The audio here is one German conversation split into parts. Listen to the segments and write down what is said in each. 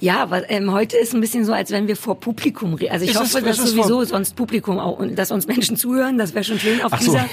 Ja, aber ähm, heute ist ein bisschen so, als wenn wir vor Publikum reden. Also ich Ist hoffe, es- dass sowieso sonst Publikum auch und dass uns Menschen zuhören. Das wäre schon schön auf Ach so. dieser.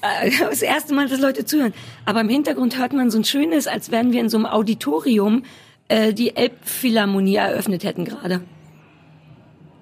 Äh, das erste Mal, dass Leute zuhören. Aber im Hintergrund hört man so ein schönes, als wären wir in so einem Auditorium äh, die Elbphilharmonie eröffnet hätten gerade.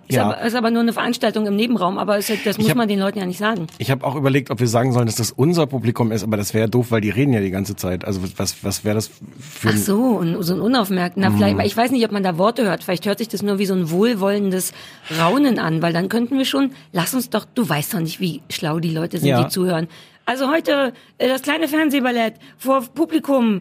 Ist, Ja. aber, ist aber nur eine Veranstaltung im Nebenraum, aber es, das muss hab- man den Leuten ja nicht sagen. Ich habe auch überlegt, ob wir sagen sollen, dass das unser Publikum ist, aber das wäre ja doof, weil die reden ja die ganze Zeit. Also was, was wäre das für Ach ein... so, und so ein unaufmerkt. Na, Mhm. vielleicht, ich weiß nicht, ob man da Worte hört. Vielleicht hört sich das nur wie so ein wohlwollendes Raunen an, weil dann könnten wir schon, lass uns doch, du weißt doch nicht, wie schlau die Leute sind, Ja. die zuhören. Also heute äh, das kleine Fernsehballett vor Publikum.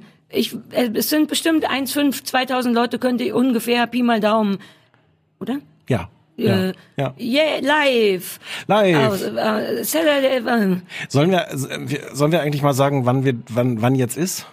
Ich, äh, es sind bestimmt 1,5, 2000 Leute, könnte ich ungefähr, Pi mal Daumen. Oder? Ja. Ja. Äh, ja. Yeah, live. Live. Aus, äh, Saturday, äh, Sollen wir, sollen wir eigentlich mal sagen, wann wir, wann, wann jetzt ist?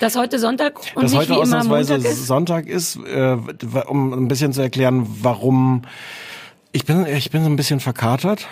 dass heute Sonntag und dass nicht heute wie immer ausnahmsweise Montag ist. Sonntag ist, äh, um ein bisschen zu erklären, warum. Ich bin, ich bin so ein bisschen verkatert.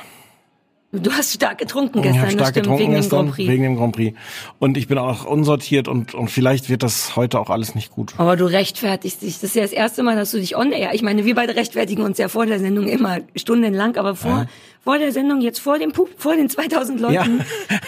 Du hast stark getrunken Ich gestern, habe das stark stimmt, getrunken wegen dem gestern Grand Prix. wegen dem Grand Prix. Und ich bin auch unsortiert und, und vielleicht wird das heute auch alles nicht gut. Aber du rechtfertigst dich. Das ist ja das erste Mal, dass du dich on air. Ich meine, wir beide rechtfertigen uns ja vor der Sendung immer stundenlang, aber vor, Ja. vor der Sendung, jetzt vor dem Pub, vor den 2000 Leuten, Ja.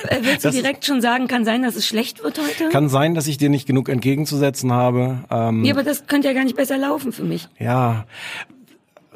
äh, willst du Das- direkt schon sagen, kann sein, dass es schlecht wird heute? Kann sein, dass ich dir nicht genug entgegenzusetzen habe. Ähm, ja, aber das könnte ja gar nicht besser laufen für mich. ja.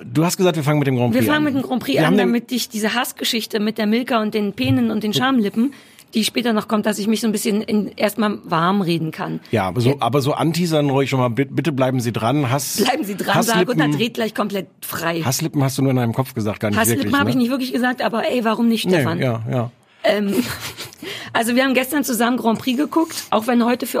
Du hast gesagt, wir fangen mit dem Grand Wir Prix an. fangen mit dem Grand Prix Wir an, damit dich diese Hassgeschichte mit der Milka und den Penen und den Schamlippen, die später noch kommt, dass ich mich so ein bisschen in, erstmal warm reden kann. Ja, aber so, aber so anteasern ruhig schon mal. Bitte, bleiben Sie dran. Hass, Bleiben Sie dran, sag, und dann dreht gleich komplett frei. Hasslippen hast du nur in deinem Kopf gesagt, gar nicht Hasslippen wirklich. habe ich ne? nicht wirklich gesagt, aber ey, warum nicht, Stefan? Nee, ja, ja. Ähm, also wir haben gestern zusammen Grand Prix geguckt, auch wenn heute für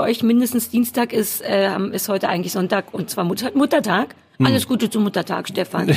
euch mindestens Dienstag ist, äh, ist heute eigentlich Sonntag und zwar Mutter Muttertag. Hm. Alles Gute zum Muttertag, Stefan.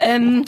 ähm,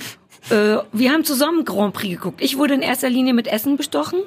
äh, wir haben zusammen Grand Prix geguckt. Ich wurde in erster Linie mit Essen bestochen.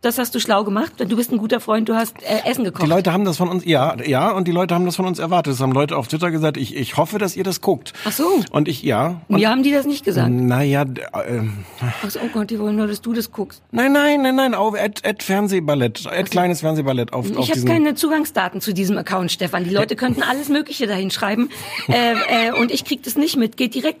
Das hast du schlau gemacht. Du bist ein guter Freund, du hast äh, Essen Die gekocht. Leute haben das von uns, ja, ja, und die Leute haben das von uns erwartet. Das haben Leute auf Twitter gesagt. Ich, ich hoffe, dass ihr das guckt. Ach so. Und ich, ja. Und, Mir haben die das nicht gesagt. naja, ähm, Ach so, oh Gott, die wollen nur, dass du das guckst. nein, nein, nein, nein, auf Ad, Ad Fernsehballett, Ad kleines Fernsehballett auf, auf Ich habe keine Zugangsdaten zu diesem Account, Stefan. Die Leute könnten alles Mögliche dahin schreiben. äh, äh, und ich krieg das nicht mit. Geht direkt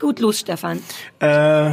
gut los, Stefan. Äh,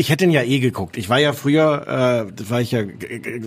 ich hätte ihn ja eh geguckt. Ich war ja früher, äh, war ich ja g-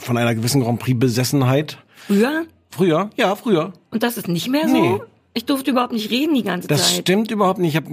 von einer gewissen Grand Prix Besessenheit. Früher? Früher, ja, früher. Und das ist nicht mehr so? Nee. Ich durfte überhaupt nicht reden die ganze Das Zeit. stimmt überhaupt nicht. Ich habe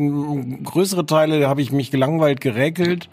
größere Teile, da habe ich mich gelangweilt, geräkelt.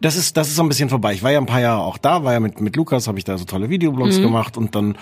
Das ist, das ist so ein bisschen vorbei. Ich war ja ein paar Jahre auch da, war ja mit, mit Lukas, habe ich da so tolle Videoblogs gemacht und dann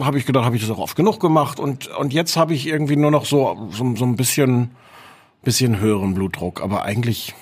habe ich gedacht, habe ich das auch oft genug gemacht und, und jetzt habe ich irgendwie nur noch so, so, so ein bisschen, bisschen höheren Blutdruck, aber eigentlich,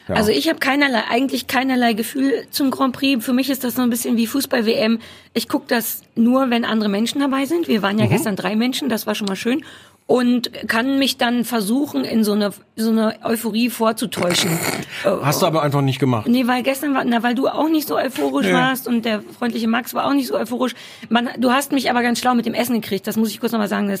ja. Also ich habe keinerlei, eigentlich keinerlei Gefühl zum Grand Prix. Für mich ist das so ein bisschen wie Fußball-WM. Ich gucke das nur, wenn andere Menschen dabei sind. Wir waren ja gestern drei Menschen, das war schon mal schön. Und kann mich dann versuchen, in so eine, so eine Euphorie vorzutäuschen. Hast du aber einfach nicht gemacht. Nee, weil gestern war, na, weil du auch nicht so euphorisch Nee. warst und der freundliche Max war auch nicht so euphorisch. Man, du hast mich aber ganz schlau mit dem Essen gekriegt. Das muss ich kurz nochmal sagen, dass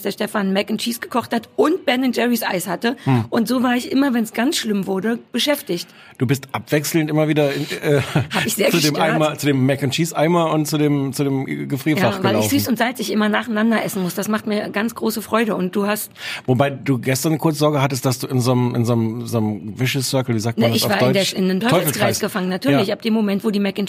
der Stefan Mac and Cheese gekocht hat und Ben Jerry's Eis hatte. Hm. Und so war ich immer, wenn es ganz schlimm wurde, beschäftigt. Du bist abwechselnd immer wieder in, äh, ich zu dem gestört. Eimer, zu dem Mac and Cheese Eimer und zu dem zu dem Gefrierfach Ja, weil ich gelaufen. süß und salzig immer nacheinander essen muss. Das macht mir ganz große Freude. Und du hast, Wobei du gestern kurz Sorge hattest, dass du in so einem in so einem, so einem Vicious Circle, wie sagt man ne, das ich auf war in, Deutsch? der, in den Teufelskreis gefangen. Natürlich, Ja. ab dem Moment, wo die Mac and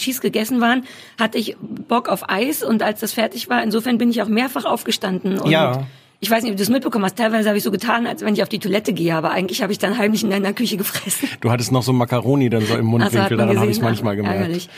Cheese gegessen waren, hatte ich Bock auf Eis. Und als das fertig war, insofern bin ich auch mehrfach aufgestanden. Und Ja. Ich weiß nicht, ob du das mitbekommen hast. Teilweise habe ich so getan, als wenn ich auf die Toilette gehe, aber eigentlich habe ich dann heimlich in deiner Küche gefressen. Du hattest noch so Macaroni dann so im Also Mundwinkel, man daran habe ich gesehen, manchmal gemerkt. Ärgerlich.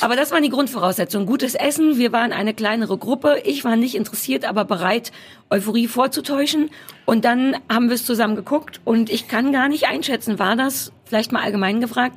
Aber das waren die Grundvoraussetzungen. Gutes Essen, wir waren eine kleinere Gruppe. Ich war nicht interessiert, aber bereit, Euphorie vorzutäuschen. Und dann haben wir es zusammen geguckt und ich kann gar nicht einschätzen, war das, vielleicht mal allgemein gefragt,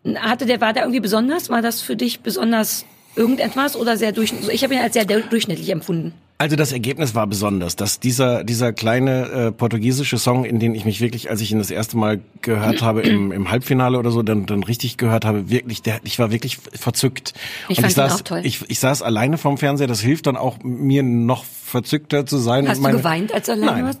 hatte der, war der irgendwie besonders? War das für dich besonders irgendetwas oder sehr durchschnittlich? Ich habe ihn als sehr durchschnittlich empfunden. Also das Ergebnis war besonders, dass dieser dieser kleine äh, portugiesische Song, in den ich mich wirklich, als ich ihn das erste Mal gehört habe im, im Halbfinale oder so, dann dann richtig gehört habe, wirklich, der, ich war wirklich verzückt. Ich Und fand ich ihn saß, auch toll. ich, ich saß alleine vorm Fernseher. Das hilft dann auch mir noch verzückter zu sein. Hast und du meine, geweint, als du alleine nein, warst?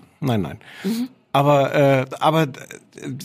Mhm. Nein, nein. Aber äh, aber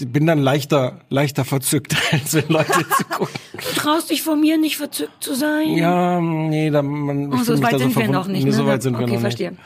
bin dann leichter leichter verzückt, als wenn Leute zu gucken. Du traust dich von mir nicht verzückt zu sein? Ja, nee, da man Oh, so weit sind wir verbunden. noch nicht, ne? so weit sind wir Okay, noch verstehe. nicht.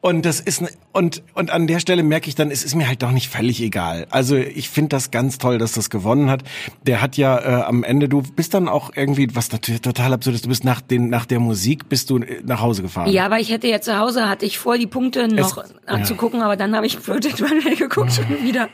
Und das ist ne- und und an der Stelle merke ich dann, es ist mir halt doch nicht völlig egal. Also ich finde das ganz toll, dass das gewonnen hat. Der hat ja äh, am Ende, du bist dann auch irgendwie, was natürlich total absurd ist, du bist nach den nach der Musik bist du äh, nach Hause gefahren. Ja, aber ich hätte ja zu Hause, hatte ich vor, die Punkte noch Es- anzugucken, aber dann habe ich Project Runway geguckt schon wieder.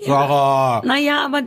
Sarah. Naja, aber...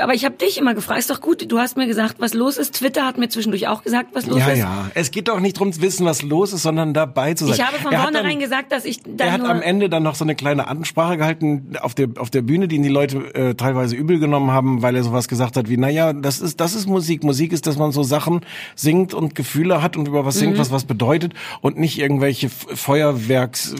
Aber ich habe dich immer gefragt, ist doch gut, du hast mir gesagt, was los ist. Twitter hat mir zwischendurch auch gesagt, was los Ja, ist. ja. Es geht doch nicht drum zu wissen, was los ist, sondern dabei zu sein. Ich habe von Er hat vornherein dann- gesagt, dass ich Er dann hat nur... am Ende dann noch so eine kleine Ansprache gehalten auf der auf der Bühne, die ihn die Leute äh, teilweise übel genommen haben, weil er sowas gesagt hat wie, naja, das ist das ist Musik. Musik ist, dass man so Sachen singt und Gefühle hat und über was Mhm. singt, was was bedeutet und nicht irgendwelche Feuerwerks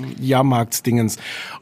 Jahrmarktsdingens.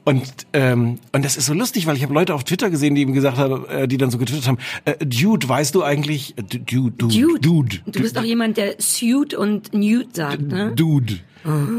Und ähm, und das ist so lustig, weil ich habe Leute auf Twitter gesehen, die ihm gesagt haben, äh, die dann so getwittert haben, äh, Dude, weißt du eigentlich, äh, Dude, Dude, Dude. Dude, Du bist auch jemand, der Suit und Nude sagt, ne? Dude.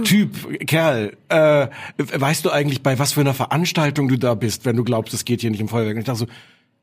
Typ, Kerl, äh, weißt du eigentlich, bei was für einer Veranstaltung du da bist, wenn du glaubst, es geht hier nicht um Feuerwerk? Und ich dachte so,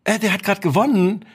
äh, der hat gerade gewonnen.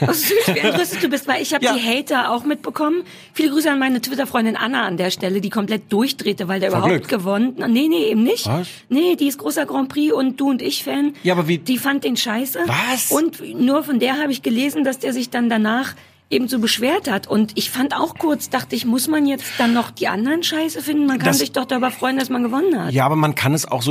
Was süß, wie entrüstet du bist, weil ich habe Ja. die Hater auch mitbekommen. Viele Grüße an meine Twitter-Freundin Anna an der Stelle, die komplett durchdrehte, weil der Verglück. überhaupt gewonnen. Nee, nee, eben nicht. Was? Nee, die ist großer Grand Prix und du und ich Fan. Ja, aber wie- Die fand den scheiße. Was? Und nur von der habe ich gelesen, dass der sich dann danach eben so beschwert hat. Und ich fand auch kurz, dachte ich, muss man jetzt dann noch die anderen scheiße finden? Man kann Das- sich doch darüber freuen, dass man gewonnen hat. Ja, aber man kann es auch so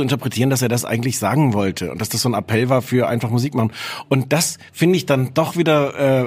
interpretieren, dass er das eigentlich sagen wollte und dass das so ein Appell war für einfach Musik machen. Und das finde ich dann doch wieder, äh,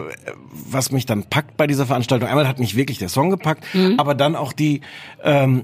was mich dann packt bei dieser Veranstaltung. Einmal hat mich wirklich der Song gepackt, aber dann auch die, ähm,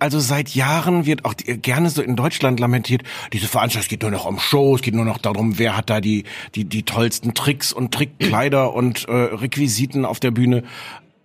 also seit Jahren wird auch die, gerne so in Deutschland lamentiert, diese Veranstaltung geht nur noch um Show, es geht nur noch darum, wer hat da die, die, die tollsten Tricks und Trickkleider und äh, Requisiten auf der Bühne.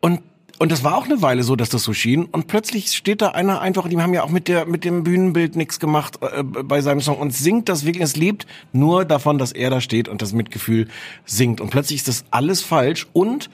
Und und das war auch eine Weile so, dass das so schien. Und plötzlich steht da einer einfach, die haben ja auch mit der mit dem Bühnenbild nichts gemacht äh, bei seinem Song und singt das wirklich. Es lebt nur davon, dass er da steht und das Mitgefühl singt. Und plötzlich ist das alles falsch. Und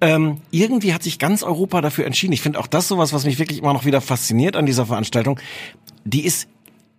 ähm, irgendwie hat sich ganz Europa dafür entschieden. Ich finde auch das sowas, was mich wirklich immer noch wieder fasziniert an dieser Veranstaltung. Die ist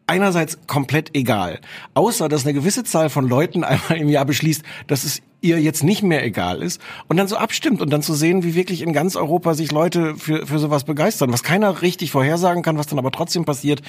einerseits komplett egal. Außer, dass eine gewisse Zahl von Leuten einmal im Jahr beschließt, dass es ihr jetzt nicht mehr egal ist und dann so abstimmt und dann zu sehen, wie wirklich in ganz Europa sich Leute für, für sowas begeistern, was keiner richtig vorhersagen kann, was dann aber trotzdem passiert.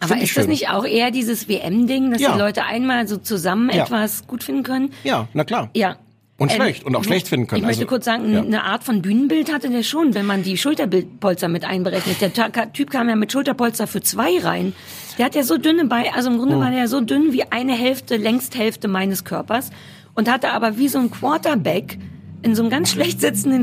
Aber ist das nicht auch eher dieses WM-Ding, dass Ja. die Leute einmal so zusammen Ja. etwas gut finden können? Ja, na klar. Ja. Und Ähm, schlecht und auch schlecht finden können. Ich möchte Also, kurz sagen, ja. eine Art von Bühnenbild hatte der schon, wenn man die Schulterpolster mit einberechnet. Der Typ kam ja mit Schulterpolster für zwei rein. Der hat ja so dünne Beine, also im Grunde Hm. war der so dünn wie eine Hälfte, Längsthälfte meines Körpers und hatte aber wie so ein Quarterback in so einem ganz schlecht sitzenden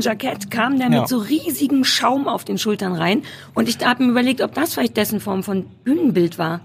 Jackett kam der Ja. mit so riesigem Schaum auf den Schultern rein und ich habe mir überlegt, ob das vielleicht dessen Form von Bühnenbild war.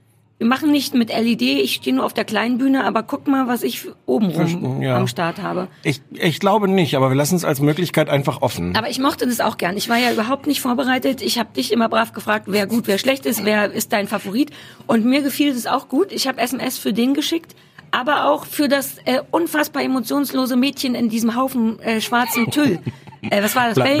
Wir machen nicht mit LED, ich stehe nur auf der kleinen Bühne, aber guck mal, was ich obenrum Ja. am Start habe. Ich, ich glaube nicht, aber wir lassen es als Möglichkeit einfach offen. Aber ich mochte das auch gern. Ich war ja überhaupt nicht vorbereitet. Ich habe dich immer brav gefragt, wer gut, wer schlecht ist, wer ist dein Favorit. Und mir gefiel es auch gut. Ich habe SMS für den geschickt, aber auch für das äh, unfassbar emotionslose Mädchen in diesem Haufen äh, schwarzen Tüll. äh, was war das? Bla- Belgien.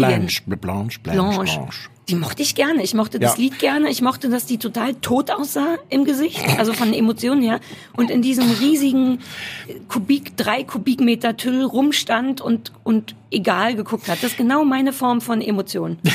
Blanche, Blanche, Blanche, Blanche. Die mochte ich gerne. Ich mochte das Ja. Lied gerne. Ich mochte, dass die total tot aussah im Gesicht, also von Emotionen her. Und in diesem riesigen äh, Kubik, drei Kubikmeter Tüll rumstand und, und egal geguckt hat. Das ist genau meine Form von Emotionen.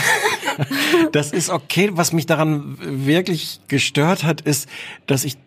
Das ist okay. Was mich daran wirklich gestört hat, ist, dass ich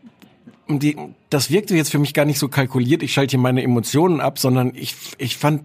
die, das wirkte jetzt für mich gar nicht so kalkuliert. Ich schalte hier meine Emotionen ab, sondern ich, ich fand,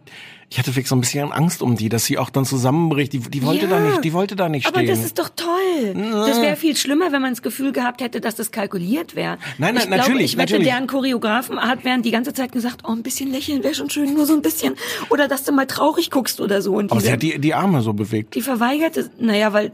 ich hatte wirklich so ein bisschen Angst um die, dass sie auch dann zusammenbricht. Die, die wollte Ja, da nicht, die wollte da nicht Aber stehen. das ist doch toll. Das wäre viel schlimmer, wenn man das Gefühl gehabt hätte, dass das kalkuliert wäre. Nein, nein, ich glaube, natürlich, Ich wette, natürlich. deren Choreografen hat während die ganze Zeit gesagt, oh, ein bisschen lächeln wäre schon schön, nur so ein bisschen. Oder dass du mal traurig guckst oder so. Und Aber sie hat die, die Arme so bewegt. Die verweigerte, naja, weil,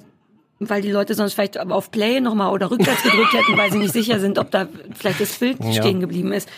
weil die Leute sonst vielleicht auf Play nochmal oder rückwärts gedrückt hätten, weil sie nicht sicher sind, ob da vielleicht das Bild Ja. stehen geblieben ist.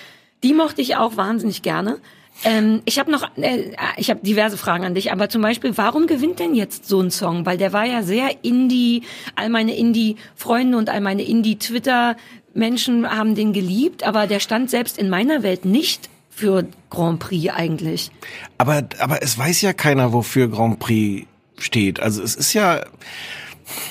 Die mochte ich auch wahnsinnig gerne. Ähm, ich habe noch, äh, ich habe diverse Fragen an dich, aber zum Beispiel, warum gewinnt denn jetzt so ein Song? Weil der war ja sehr Indie, all meine Indie-Freunde und all meine Indie-Twitter-Menschen haben den geliebt, aber der stand selbst in meiner Welt nicht für Grand Prix eigentlich. Aber, aber es weiß ja keiner, wofür Grand Prix steht. Also es ist ja,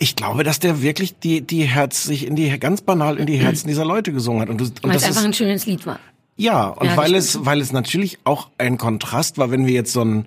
ich glaube, dass der wirklich die, die Herz, sich in die, ganz banal in die Herzen dieser Leute gesungen hat. Und, das- und Weil es das einfach ist, ein schönes Lied war. ja, und Ja, das weil es, weil es natürlich auch ein Kontrast war, wenn wir jetzt so einen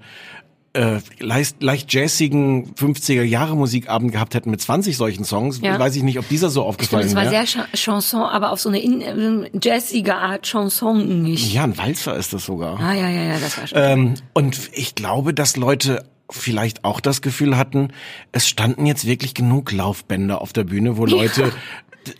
äh, leicht, leicht jazzigen 50er Jahre Musikabend gehabt hätten mit 20 solchen Songs, Ja. weiß ich nicht, ob dieser so aufgefallen es war wäre. sehr Cha Chanson, aber auf so eine in, äh, jazzige Art Chanson nicht. Ja, ein Walzer ist das sogar. Ah, ja, ja, ja, das war schon. Ähm, und ich glaube, dass Leute vielleicht auch das Gefühl hatten, es standen jetzt wirklich genug Laufbänder auf der Bühne, wo Leute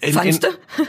in, Fandst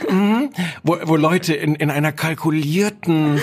in, wo, wo Leute in, in einer kalkulierten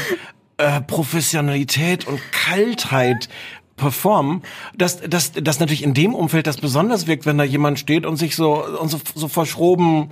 äh, Professionalität und Kaltheit performen, dass, dass, dass natürlich in dem Umfeld das besonders wirkt, wenn da jemand steht und sich so, und so, so verschroben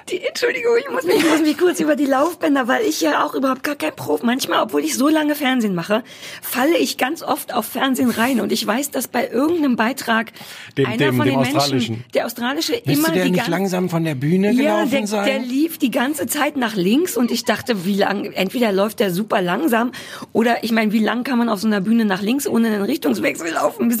Die, Entschuldigung, ich muss, mich, ich muss mich kurz über die Laufbänder, weil ich ja auch überhaupt gar kein Prof. Manchmal, obwohl ich so lange Fernsehen mache, falle ich ganz oft auf Fernsehen rein und ich weiß, dass bei irgendeinem Beitrag Dem- einer dem- von dem den Menschen, der australische, Müsste immer der die nicht langsam von der Bühne ja, gelaufen der, der lief die ganze Zeit nach links und ich dachte, wie lang, entweder läuft der super langsam oder ich meine, wie lang kann man auf so einer Bühne nach links ohne einen Richtungswechsel laufen? Bis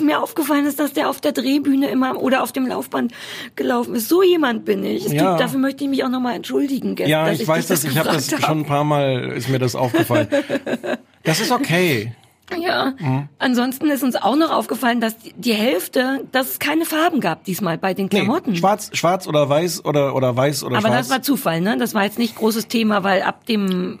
mir aufgefallen ist, dass der auf der Drehbühne immer oder auf dem Laufband gelaufen ist. So jemand bin ich. Es Ja. Dafür möchte ich mich auch nochmal entschuldigen. gell, Ja, dass ich weiß das, ich habe das schon ein paar Mal, ist mir das aufgefallen. Das ist okay. Ja. Mhm. Ansonsten ist uns auch noch aufgefallen, dass die- Hälfte, dass es keine Farben gab diesmal bei den Klamotten. Nee, schwarz, schwarz oder weiß oder, oder weiß oder Aber schwarz. das war Zufall, ne? Das war jetzt nicht großes Thema, weil ab dem,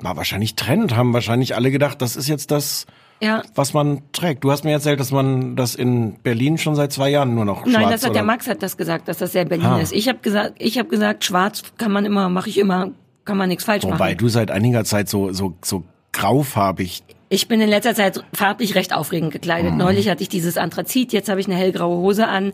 war wahrscheinlich Trend, haben wahrscheinlich alle gedacht, das ist jetzt das, ja, was man trägt. Du hast mir erzählt, dass man das in Berlin schon seit zwei Jahren nur noch schwarz Nein, das hat oder der Max hat das gesagt, dass das sehr Berlin Ah. ist. Ich habe gesagt, ich habe gesagt, schwarz kann man immer, mache ich immer, kann man nichts falsch Wobei machen. du seit einiger Zeit so, so, so graufarbig. Ich bin in letzter Zeit farblich recht aufregend gekleidet. Mhm. Neulich hatte ich dieses Anthrazit, jetzt habe ich eine hellgraue Hose an.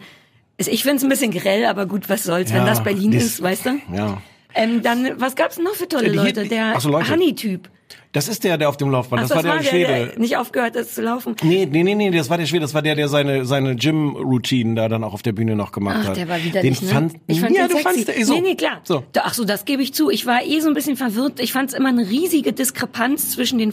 Es- Ich finde es ein bisschen grell, aber gut, was soll's, wenn Ja, das Berlin dies- ist, weißt du? Ja. Ähm, dann, was gab's noch für tolle Leute? Der so. Honey-Typ. Das ist der, der auf dem Laufband, Ach, das, war der, Schwede. der nicht aufgehört hat zu laufen. Nee, nee, nee, nee, das war der Schwede, das war der, der seine, seine Gym-Routine da dann auch auf der Bühne noch gemacht Ach, hat. der war widerlich, den ne? Fand, ich fand ja, den du sexy. fandst, so. Nee, nee, klar. So. Ach so, das gebe ich zu. Ich war eh so ein bisschen verwirrt. Ich fand es immer eine riesige Diskrepanz zwischen den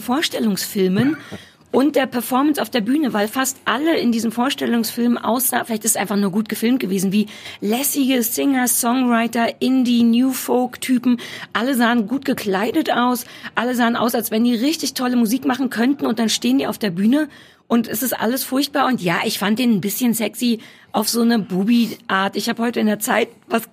Vorstellungsfilmen und der Performance auf der Bühne, weil fast alle in diesen Vorstellungsfilmen aussah, vielleicht ist es einfach nur gut gefilmt gewesen, wie lässige Singer, Songwriter, Indie, New Folk Typen. Alle sahen gut gekleidet aus. Alle sahen aus, als wenn die richtig tolle Musik machen könnten und dann stehen die auf der Bühne und es ist alles furchtbar. Und ja, ich fand den ein bisschen sexy auf so eine Bubi-Art. Ich habe heute in der Zeit was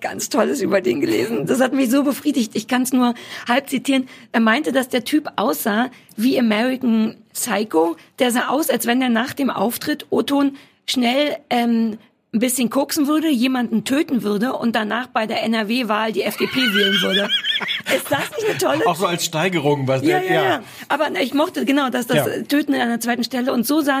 ganz Tolles über den gelesen. Das hat mich so befriedigt. Ich kann es nur halb zitieren. Er meinte, dass der Typ aussah wie American Psycho. Der sah aus, als wenn er nach dem Auftritt Oton schnell ähm, ein bisschen koksen würde, jemanden töten würde und danach bei der NRW-Wahl die FDP wählen würde. Ist das nicht eine tolle Auch so als Steigerung, was ja, der, ja, ja. Aber ich mochte genau das, das Ja. Töten an der zweiten Stelle. Und so sah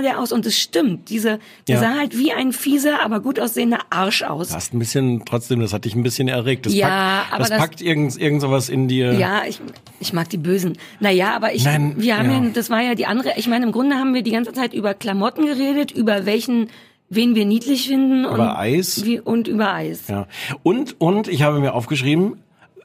der aus. Und es stimmt. Diese, der Ja. sah halt wie ein fieser, aber gut aussehender Arsch aus. Du hast ein bisschen, trotzdem, das hat dich ein bisschen erregt. Das Ja, packt, aber das, das- packt irgend, irgend sowas in dir. Ja, ich, ich mag die Bösen. Naja, aber ich, Nein, wir haben ja. ja. das war ja die andere, ich meine, im Grunde haben wir die ganze Zeit über Klamotten geredet, über welchen, wen wir niedlich finden. und Über Eis. Wie, und über Eis. Ja. Und, und ich habe mir aufgeschrieben,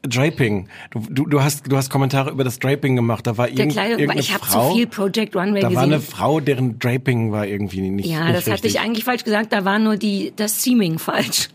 Draping. Du, du, du hast, du hast Kommentare über das Draping gemacht. Da war Der irgend, Kleidung, irgendeine ich habe zu viel Project Runway da gesehen. war eine Frau, deren Draping war irgendwie nicht Ja, nicht das hatte richtig. ich eigentlich falsch gesagt. Da war nur die das Seaming falsch.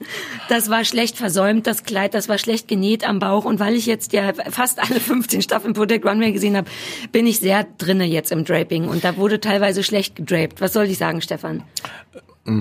Das war schlecht versäumt, das Kleid, das war schlecht genäht am Bauch. Und weil ich jetzt ja fast alle 15 Staffeln Project Runway gesehen habe, bin ich sehr drinne jetzt im Draping. Und da wurde teilweise schlecht gedrapt. Was soll ich sagen, Stefan?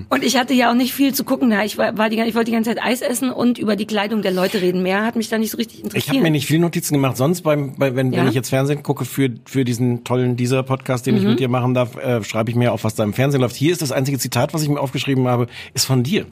Und ich hatte ja auch nicht viel zu gucken. Ich war, war die, ich wollte die ganze Zeit Eis essen und über die Kleidung der Leute reden. Mehr hat mich da nicht so richtig interessiert. Ich habe mir nicht viele Notizen gemacht. Sonst, beim, bei, wenn, Ja? wenn ich jetzt Fernsehen gucke für, für diesen tollen dieser Podcast, den ich Mhm. mit dir machen darf, äh, schreibe ich mir auf, was da im Fernsehen läuft. Hier ist das einzige Zitat, was ich mir aufgeschrieben habe, ist von dir,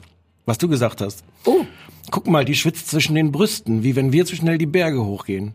was du gesagt hast. Oh, Guck mal, die schwitzt zwischen den Brüsten, wie wenn wir zu schnell die Berge hochgehen.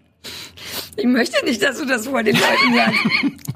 Ich möchte nicht, dass du das vor den Leuten sagst.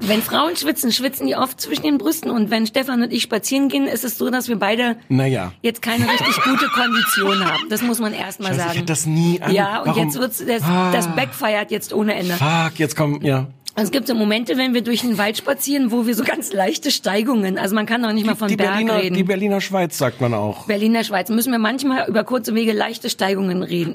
wenn Frauen schwitzen, schwitzen die oft zwischen den Brüsten. Und wenn Stefan und ich spazieren gehen, ist es so, dass wir beide Naja. jetzt keine richtig gute Kondition haben. Das muss man erst mal Scheiße, sagen. ich hätte das nie an. ja, und Warum? jetzt wird's das, Ah. das backfeiert jetzt ohne Ende. Fuck, jetzt komm, ja. Es gibt so Momente, wenn wir durch den Wald spazieren, wo wir so ganz leichte Steigungen, also man kann doch nicht mal von die Berg Berliner, reden. die Berliner Schweiz sagt man auch. Berliner Schweiz müssen wir manchmal über kurze Wege leichte Steigungen reden,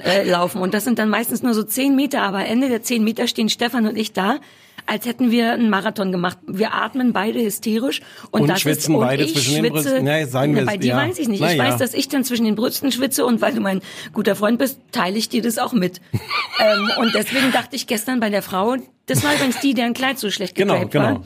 äh, laufen. Und das sind dann meistens nur so zehn Meter, aber Ende der zehn Meter stehen Stefan und ich da, als hätten wir einen Marathon gemacht. Wir atmen beide hysterisch und, Und das schwitzen ist, und beide ich zwischen den schwitze, Brüsten. Ja, seien wir- bei dir ja. weiß ich nicht. Na ich ja. weiß, dass ich dann zwischen den Brüsten schwitze und weil du mein guter Freund bist, teile ich dir das auch mit. ähm, und deswegen dachte ich gestern bei der Frau, das war übrigens die, deren Kleid so schlecht Genau, genau. war.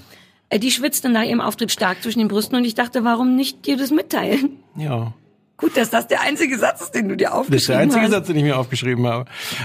Äh, Die schwitzt dann nach ihrem Auftritt stark zwischen den Brüsten und ich dachte, warum nicht dir das mitteilen? Ja. Gut, dass das der einzige Satz ist, den du dir aufgeschrieben Das ist der einzige hast. Satz, den ich mir aufgeschrieben habe.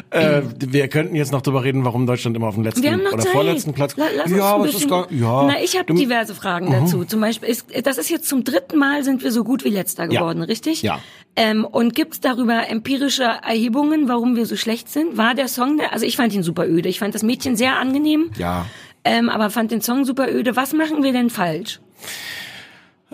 Äh, wir könnten jetzt noch darüber reden, warum Deutschland immer auf dem letzten oder Zeit. vorletzten Platz. La- lass ja, aber es ist gar, ja. Na, ich habe Mhm. diverse Fragen dazu. Zum Beispiel, ist, das ist jetzt zum dritten Mal sind wir so gut wie letzter Ja. geworden, richtig? Ja. Ähm, und gibt's darüber empirische Erhebungen, warum wir so schlecht sind? War der Song, der, also ich fand ihn super öde. Ich fand das Mädchen sehr angenehm, Ja. ähm, aber fand den Song super öde. Was machen wir denn falsch?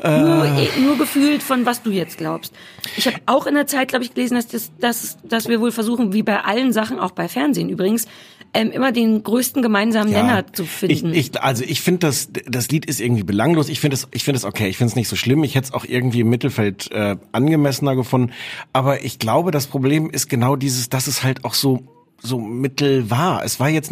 Äh. Nur, eh, nur gefühlt von was du jetzt glaubst. Ich habe auch in der Zeit, glaube ich, gelesen, dass, das, dass, dass wir wohl versuchen, wie bei allen Sachen, auch bei Fernsehen übrigens, ähm, immer den größten gemeinsamen Nenner zu finden. Ich, ich, also ich finde das, das Lied ist irgendwie belanglos. Ich finde es, ich finde es okay. Ich finde es nicht so schlimm. Ich hätte es auch irgendwie im Mittelfeld äh, angemessener gefunden. Aber ich glaube, das Problem ist genau dieses, dass es halt auch so so mittel war. Es war jetzt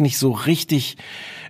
nicht so richtig,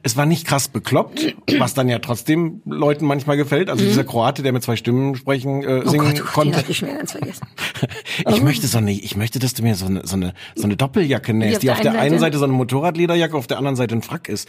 es war nicht krass bekloppt, was dann ja trotzdem Leuten manchmal gefällt. Also dieser Kroate, der mit zwei Stimmen sprechen, äh, Mhm. oh singen Gott, oh konnte. ich schon ganz vergessen. Ich möchte so eine, ich möchte, dass du mir so eine, so eine, so eine Doppeljacke nähst, auf die auf der einen einen Seite- Seite so eine Motorradlederjacke, auf der anderen Seite ein Frack ist.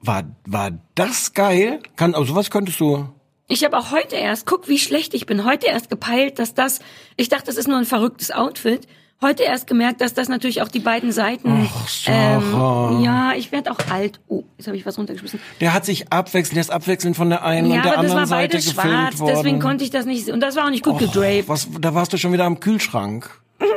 War, war das geil? Kann, also sowas könntest du, Ich habe auch heute erst, guck, wie schlecht ich bin, heute erst gepeilt, dass das, ich dachte, das ist nur ein verrücktes Outfit. Heute erst gemerkt, dass das natürlich auch die beiden Seiten. Ach, Sarah. ähm, ja, ich werde auch alt. Oh, jetzt habe ich was runtergeschmissen. der hat sich abwechselnd, der ist abwechselnd von der einen Ja, und der aber das anderen war Seite beides schwarz, worden. deswegen konnte ich das nicht sehen. Und das war auch nicht gut gedraped. Was, da warst du schon wieder am Kühlschrank.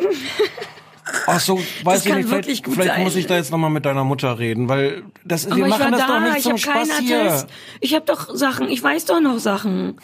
Ach so, weiß ich nicht, vielleicht, vielleicht muss ich da jetzt nochmal mit deiner Mutter reden, weil das, Aber wir machen das doch da, nicht ich zum Spaß hier. Ich habe doch Sachen, ich weiß doch noch Sachen.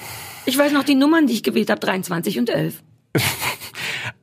Ich weiß noch die Nummern, die ich gewählt habe, 23 und 11.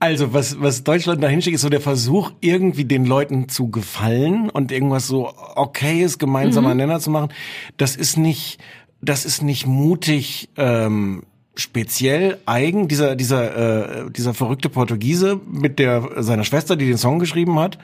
Also, was, was Deutschland da hinschickt, ist so der Versuch, irgendwie den Leuten zu gefallen und irgendwas so okayes, gemeinsamer Mhm. Nenner zu machen. Das ist nicht, das ist nicht mutig, ähm, speziell eigen, dieser, dieser, äh, dieser verrückte Portugiese mit der, seiner Schwester, die den Song geschrieben hat,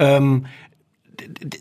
ähm,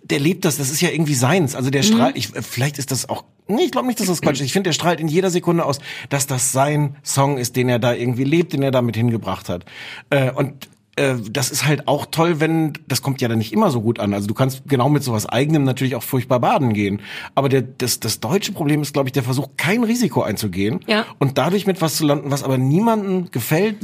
der lebt das, das ist ja irgendwie seins. Also der Mhm. strahlt, ich, vielleicht ist das auch, nee, ich glaube nicht, dass das Quatsch ist. Ich finde, der strahlt in jeder Sekunde aus, dass das sein Song ist, den er da irgendwie lebt, den er damit hingebracht hat. Äh, und äh, das ist halt auch toll, wenn, das kommt ja dann nicht immer so gut an. Also du kannst genau mit sowas eigenem natürlich auch furchtbar baden gehen. Aber der, das, das deutsche Problem ist, glaube ich, der Versuch, kein Risiko einzugehen Ja. und dadurch mit was zu landen, was aber niemanden gefällt,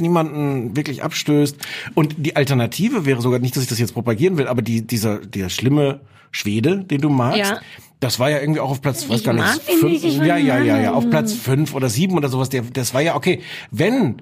niemanden wirklich abstößt. Und die Alternative wäre sogar nicht, dass ich das jetzt propagieren will, aber die, dieser, der schlimme Schwede, den du magst, Ja. das war ja irgendwie auch auf Platz, weiß Ich gar nicht, den nicht, ich ja, ja, ja, ja, auf Platz fünf oder sieben oder sowas, der, das war ja okay. Wenn,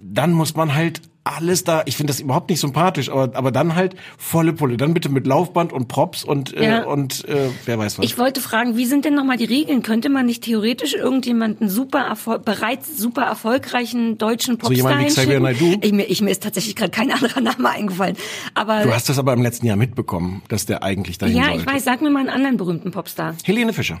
dann muss man halt alles da, ich finde das überhaupt nicht sympathisch, aber, aber dann halt volle Pulle. Dann bitte mit Laufband und Props und, Ja. äh, und äh, wer weiß was. Ich wollte fragen, wie sind denn nochmal die Regeln? Könnte man nicht theoretisch irgendjemanden super erfol bereits super erfolgreichen deutschen Popstar jemand wie Xavier? Naidoo? Ich, mir, ich, mir ist tatsächlich gerade kein anderer Name eingefallen. Aber du hast das aber im letzten Jahr mitbekommen, dass der eigentlich dahin ja, sollte. ich weiß, sag mir mal einen anderen berühmten Popstar. Helene Fischer.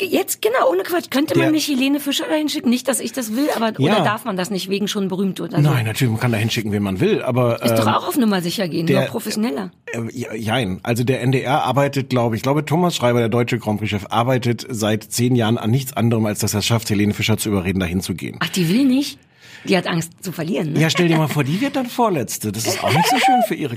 Jetzt, genau, ohne Quatsch. Könnte man nicht Helene Fischer dahin schicken? Nicht, dass ich das will, aber Ja. oder darf man das nicht wegen schon berühmt oder so? Nein, natürlich, man kann da hinschicken, wen man will, aber Ist doch ähm, auch auf Nummer sicher gehen, der- nur professioneller. Äh, ja, jein. Also der NDR arbeitet, glaube ich, ich glaube Thomas Schreiber, der deutsche Grand Prix-Chef, arbeitet seit zehn Jahren an nichts anderem, als dass er es schafft, Helene Fischer zu überreden, dahin zu gehen. Ach, die will nicht? Die hat Angst zu verlieren, ne? Ja, stell dir mal vor, die wird dann Vorletzte. Das ist auch nicht so schön für ihre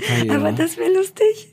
Karriere. Aber das wäre lustig.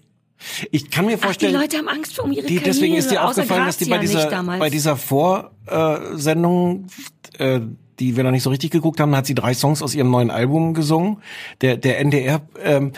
Ich kann mir Ach, die vorstellen, Leute haben Angst um ihre die, Karriere. deswegen ist dir aufgefallen, dass die bei dieser, bei dieser Vorsendung, äh, die wir noch nicht so richtig geguckt haben, hat sie drei Songs aus ihrem neuen Album gesungen. Der, der NDR ähm,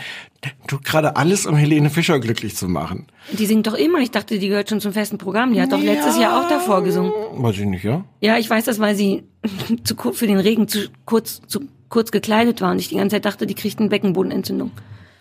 tut gerade alles, um Helene Fischer glücklich zu machen. Die singt doch immer. Ich dachte, die gehört schon zum festen Programm. Die hat doch letztes Jahr auch davor gesungen. Weiß ich nicht, ja? Ja, ich weiß das, weil sie zu, kur- für den Regen zu kurz, zu kurz gekleidet war und ich die ganze Zeit dachte, die kriegt eine Beckenbodenentzündung.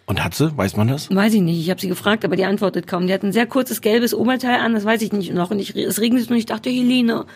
Und hat sie? Weiß man das? Weiß ich nicht. Ich habe sie gefragt, aber die antwortet kaum. Die hat ein sehr kurzes gelbes Oberteil an, das weiß ich nicht noch. Und ich, es regnet und ich dachte, Helene.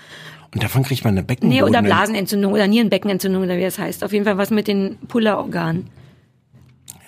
Und davon kriegt man eine Nee, Beckenboden. oder Blasenentzündung oder Nierenbeckenentzündung oder wie es heißt. Auf jeden Fall was mit den Pullerorganen.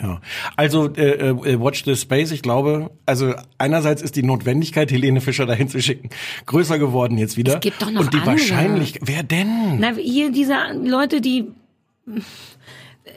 Ja, also äh, äh, Watch the Space, ich glaube, also einerseits ist die Notwendigkeit, Helene Fischer dahin zu schicken, größer geworden jetzt wieder. Es gibt doch noch Und die andere. Wahrscheinlichkeit, wer denn? Na, hier diese Leute, die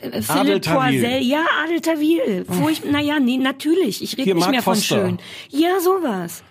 Philipp Adel Tawil. Poisel, ja, Adel Tawil. Furcht, naja, nee, natürlich. Ich rede nicht Mark mehr von Foster. schön. Ja, sowas.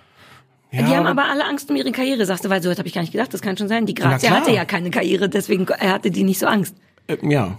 Ja, die haben aber alle Angst um ihre Karriere, sagst du, weil so habe ich gar nicht gedacht, das kann schon sein. Die Grazia hatte ja keine Karriere, deswegen er hatte die nicht so Angst. äh, ja.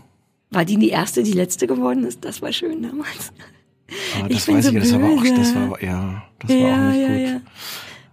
War die die erste, die letzte geworden ist? Das war schön damals. Ich das bin weiß so ich, das war auch, das war, ja, das war auch Ja, nicht ja, gut.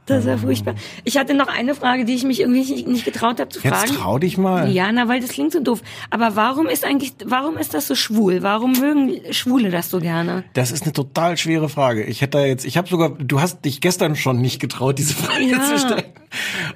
Ja. Das war furchtbar. Ich hatte noch eine Frage, die ich mich irgendwie nicht, nicht getraut habe zu Jetzt fragen. trau dich mal. Ja, na, weil das klingt so doof. Aber warum ist eigentlich, warum ist das so schwul? Warum mögen Schwule das so gerne? Das ist eine total schwere Frage. Ich hätte da jetzt, ich habe sogar, du hast dich gestern schon nicht getraut, diese Frage Ja. zu stellen.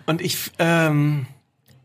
Und ich, ähm,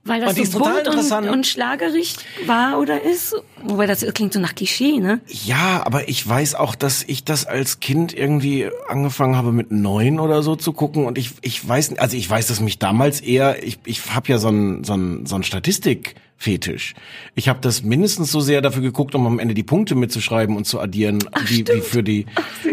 Weil das Und die so total bunt interessant. und, und schlagerig war oder ist? Wobei das klingt so nach Klischee, ne? ja, aber ich weiß auch, dass ich das als Kind irgendwie angefangen habe mit neun oder so zu gucken und ich, ich weiß, also ich weiß, dass mich damals eher, ich, ich habe ja so ein, so ein, so ein Statistikfetisch. Ich habe das mindestens so sehr dafür geguckt, um am Ende die Punkte mitzuschreiben und zu addieren, wie, wie für die,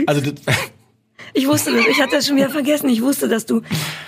also das, Ich wusste das, ich hatte das schon wieder vergessen. Ich wusste, dass du,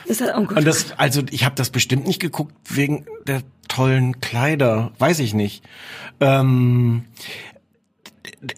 das hat, oh Gott. Und das, also ich habe das bestimmt nicht geguckt wegen der tollen Kleider, weiß ich nicht. Ähm,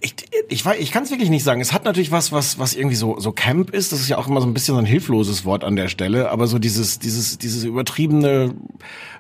ich, ich, weiß- ich kann es wirklich nicht sagen. Es hat natürlich was, was, was irgendwie so, so Camp ist. Das ist ja auch immer so ein bisschen so ein hilfloses Wort an der Stelle. Aber so dieses, dieses, dieses übertriebene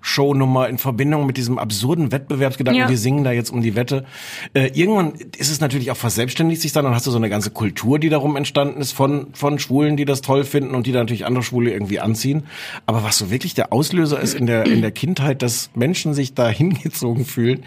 Shownummer in Verbindung mit diesem absurden Wettbewerbsgedanken, Ja. wir singen da jetzt um die Wette. Äh, irgendwann ist es natürlich auch verselbstständigt sich dann und hast du so eine ganze Kultur, die darum entstanden ist von, von Schwulen, die das toll finden und die da natürlich andere Schwule irgendwie anziehen. Aber was so wirklich der Auslöser ist in der, in der Kindheit, dass Menschen sich da hingezogen fühlen,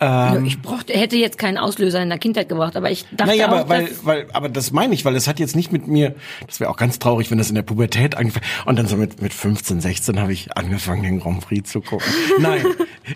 ähm, ich brauchte, hätte jetzt keinen Auslöser in der Kindheit gebraucht, aber ich dachte naja, auch, aber weil, dass, weil, aber das meine ich, weil es hat jetzt nicht mit mir, das wäre auch ganz traurig, wenn das in der Pubertät angefangen und dann so mit, mit 15, 16 habe ich angefangen, den Grand Prix zu gucken. Nein,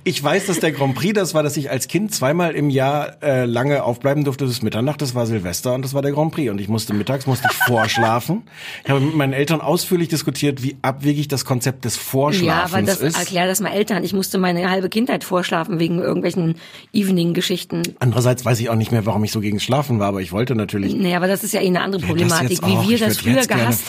ich weiß, dass der Grand Prix das war, dass ich als Kind zweimal im Jahr äh, lange aufbleiben durfte bis Mitternacht, das war Silvester und das war der Grand Prix und ich musste mittags, musste ich vorschlafen. Ich habe mit meinen Eltern ausführlich diskutiert, wie abwegig das Konzept des ja, Vorschlafens aber das ist. erklär das mal Eltern. Ich musste meine halbe Kindheit vorschlafen wegen irgendwelchen Evening-Geschichten. Andererseits weiß ich auch nicht mehr, warum ich so gegen Schlafen war, aber ich wollte natürlich Nee, aber das ist ja eh eine andere Problematik. Wie wir das früher gehasst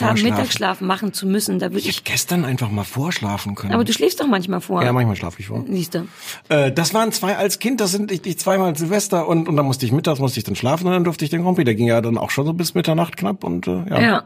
haben, vorschlafen. Mittagsschlaf machen zu müssen, da würde ich ich. hab gestern einfach mal vorschlafen können. Aber du schläfst doch manchmal vor. ja, manchmal schlafe ich vor. Siehst du. Äh, das waren zwei als Kind, das sind ich, ich zweimal Silvester und, und dann musste ich mittags, musste ich dann schlafen und dann durfte ich den Grand Prix. Der ging ja dann auch schon so bis Mitternacht knapp und äh, ja. Ja.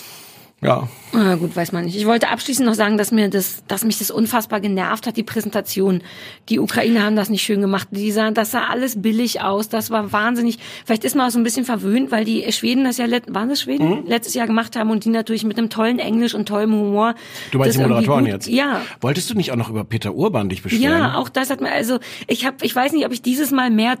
Ja. Ah, gut, weiß man nicht. Ich wollte abschließend noch sagen, dass mir das, dass mich das unfassbar genervt hat, die Präsentation. Die Ukrainer haben das nicht schön gemacht. Die sah, das sah alles billig aus. Das war wahnsinnig. Vielleicht ist man auch so ein bisschen verwöhnt, weil die Schweden das ja, waren das Schweden? Mhm. Letztes Jahr gemacht haben und die natürlich mit einem tollen Englisch und tollem Humor. Du meinst die Moderatoren gut- jetzt? Ja. Wolltest du nicht auch noch über Peter Urban dich beschweren? Ja, auch das hat mir, also ich habe, ich weiß nicht, ob ich dieses Mal mehr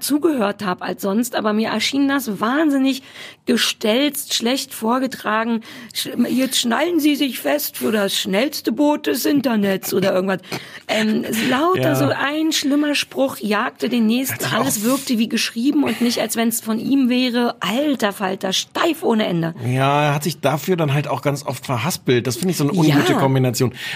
zugehört habe als sonst, aber mir erschien das wahnsinnig gestelzt, schlecht vorgetragen. Sch- Jetzt schnallen Sie sich fest für das schnellste Boot des Internets oder irgendwas. Ähm, lauter Ja. so ein schlimmer Spruch jagte den nächsten. Alles wirkte wie geschrieben und nicht, als wenn es von ihm wäre. Alter Falter, steif ohne Ende. Ja, er hat sich dafür dann halt auch ganz oft verhaspelt. Das finde ich so eine ungute Ja. Kombination.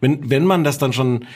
Wenn, wenn man das dann schon,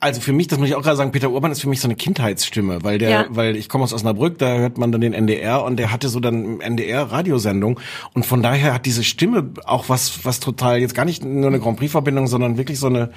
also für mich, das muss ich auch gerade sagen, Peter Urban ist für mich so eine Kindheitsstimme, weil der, Ja. weil ich komme aus Osnabrück, da hört man dann den NDR und der hatte so dann NDR Radiosendung und von daher hat diese Stimme auch was, was total, jetzt gar nicht nur eine Grand Prix Verbindung, sondern wirklich so eine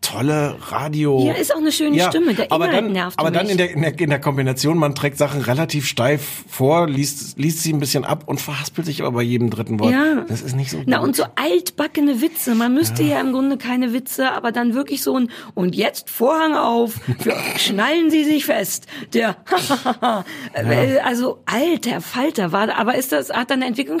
tolle Radio. Ja, ist auch eine schöne Stimme. Der aber Inhalt dann, nervt aber dann mich. in der, in der in der Kombination, man trägt Sachen relativ steif vor, liest liest sie ein bisschen ab und verhaspelt sich aber bei jedem dritten Wort. Ja. Das ist nicht so gut. Na und so altbackene Witze. Man müsste ja. im Grunde keine Witze, aber dann wirklich so ein und jetzt Vorhang auf, für, schnallen Sie sich fest. Der Äh, also alter Falter war da, aber ist das hat da eine Entwicklung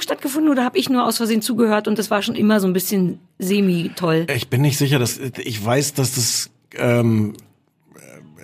stattgefunden oder habe ich nur aus Versehen zugehört und das war schon immer so ein bisschen semi toll. Ich bin nicht sicher, dass ich weiß, dass das ähm,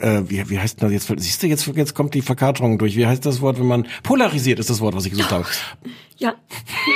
äh, wie, wie heißt das jetzt? Siehst du, jetzt, jetzt kommt die Verkaterung durch. Wie heißt das Wort, wenn man polarisiert ist das Wort, was ich gesucht habe. Ja,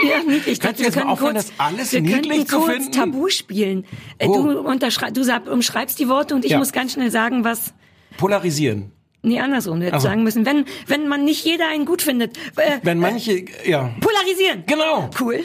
ja niedlich. Wir jetzt mal können aufhören, kurz- das alles wir niedlich zu kurz finden? Tabu spielen. Äh, Oh. Du, unterschrei du sag- umschreibst die Worte und ich Ja. muss ganz schnell sagen, was Polarisieren. Nee, andersrum. Du hättest Ach so. sagen müssen, wenn, wenn man nicht jeder einen gut findet. Äh, Wenn manche, ja. polarisieren. Genau. Cool.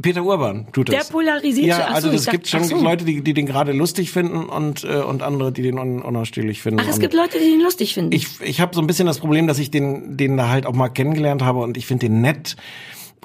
Peter Urban tut das. Der polarisiert Ja, also es gibt schon so. Leute, die, die den gerade lustig finden und äh, und andere, die den un unausstehlich finden. Ach, es und gibt Leute, die ihn lustig finden. ich ich habe so ein bisschen das Problem, dass ich den den da halt auch mal kennengelernt habe und ich finde den nett.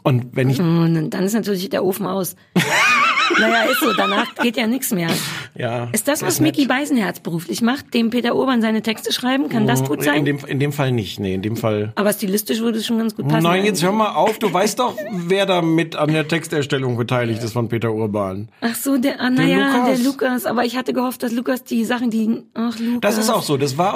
Und wenn ich Und dann ist natürlich der Ofen aus. naja, ist so, danach geht ja nichts mehr. ja Ist das, der was. Mickey Beisenherz beruflich macht, dem Peter Urban seine Texte schreiben? Kann das gut sein? In dem in dem Fall nicht. Nee, in dem Fall Aber stilistisch würde es schon ganz gut passen. Nein, jetzt hör mal auf. Du weißt doch, wer da mit an der Texterstellung beteiligt ist von Peter Urban. Ach so, der, ah, naja, Lukas. der Lukas. Aber ich hatte gehofft, dass Lukas die Sachen, die, ach, Lukas. Das ist auch so. Das war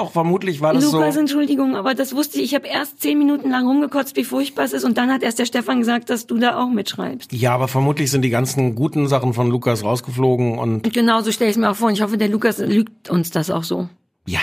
auch vermutlich war das Lukas, so. Entschuldigung, aber das wusste ich. Ich habe erst zehn Minuten lang rumgekotzt, wie furchtbar es ist. Und dann hat erst der Stefan gesagt, dass du da auch mitschreibst. Ja, aber vermutlich sind die ganzen guten Sachen von Lukas rausgeflogen und genau so stelle ich es mir auch vor. Und ich hoffe, der Lukas lügt uns das auch so. ja,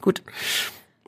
Gut.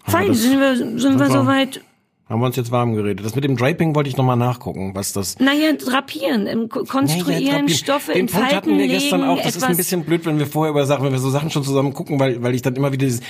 Fein, sind wir, sind wir- soweit. Haben wir uns jetzt warm geredet. Das mit dem Draping wollte ich nochmal nachgucken, was das. Naja, drapieren, ko- konstruieren, Naja, drapieren. Stoffe Den in Punkt Falten hatten wir legen, gestern auch. Das ist ein bisschen blöd, wenn wir vorher über Sachen, wenn wir so Sachen schon zusammen gucken, weil, weil ich dann immer wieder dieses,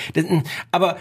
aber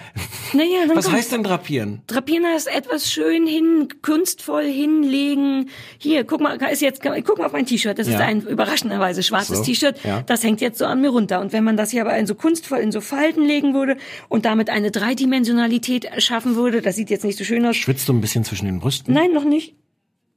Naja, was heißt denn drapieren? Drapieren heißt etwas schön hin, kunstvoll hinlegen. Hier, guck mal, ist jetzt, guck mal auf mein T-Shirt. Das ist Ja. ein überraschenderweise schwarzes So, T-Shirt. ja. Das hängt jetzt so an mir runter. Und wenn man das hier aber in so kunstvoll in so Falten legen würde und damit eine Dreidimensionalität schaffen würde, das sieht jetzt nicht so schön aus. Schwitzt du ein bisschen zwischen den Brüsten? Nein, noch nicht.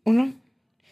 Oder?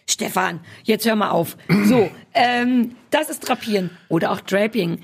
Stefan, jetzt hör mal auf. So, ähm, das ist Drapieren oder auch Draping.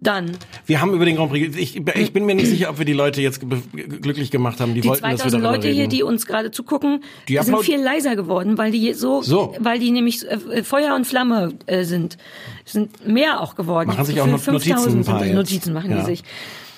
Dann Wir haben über den Grand Prix, ich, ich bin mir nicht sicher, ob wir die Leute jetzt glücklich gemacht haben. Die, die wollten, dass wir 2000 darüber Leute reden. hier, die uns gerade zugucken, Die sind viel leiser geworden, weil die so, So. weil die nämlich äh, Feuer und Flamme äh, sind, sind mehr auch geworden. Machen sich auch Not- 5000 Notizen. Notizen machen Ja. die sich.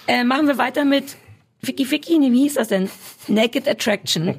Äh, machen wir weiter mit Ficky, nee, wie hieß das denn? Naked Attraction.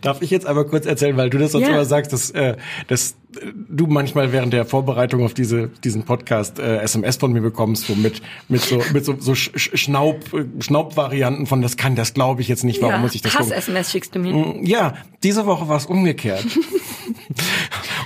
Darf ich jetzt aber kurz erzählen, weil du das sonst Ja. immer sagst, dass, äh, dass äh, du manchmal während der Vorbereitung auf diese, diesen Podcast äh, SMS von mir bekommst, so mit, mit so, mit so, so Sch Sch- Schnaub, äh, Schnaubvarianten von das kann, das glaube ich jetzt nicht, warum ja, muss ich das? Hass-SMS schickst du mir. Ja, diese Woche war es umgekehrt.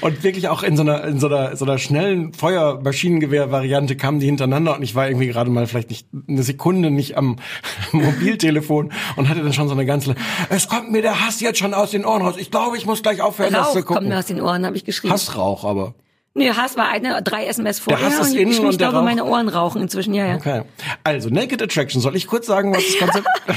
und wirklich auch in so einer, in so einer, so einer schnellen Feuermaschinengewehr-Variante kamen die hintereinander und ich war irgendwie gerade mal vielleicht nicht eine Sekunde nicht am Mobiltelefon und hatte dann schon so eine ganze, es kommt mir der Hass jetzt schon aus den Ohren raus. Ich glaube, ich muss gleich aufhören, das Rauch zu kommt gucken. mir aus den Ohren, habe ich geschrieben. Hassrauch aber. Nee, Hass war eine, drei SMS vorher Hass ist und ich, ich der glaube, meine Ohren rauchen inzwischen, ja, ja. Okay. Also, Naked Attraction. Soll ich kurz sagen, was das Konzept...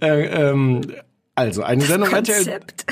äh, ähm, also, eine Sendung RTL, Konzept.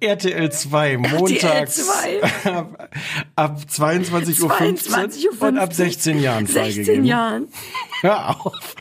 RTL 2, montags 2. ab, ab 22.15 Uhr 22 Uhr und ab 16 Jahren 16 freigegeben. Jahren. Hör auf.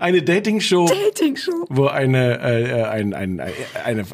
Eine Dating-Show, Dating-Show. wo eine, äh, ein, ein, ein, eine,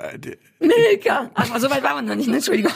Milka. Ach, so weit waren wir noch nicht, ne? Entschuldigung.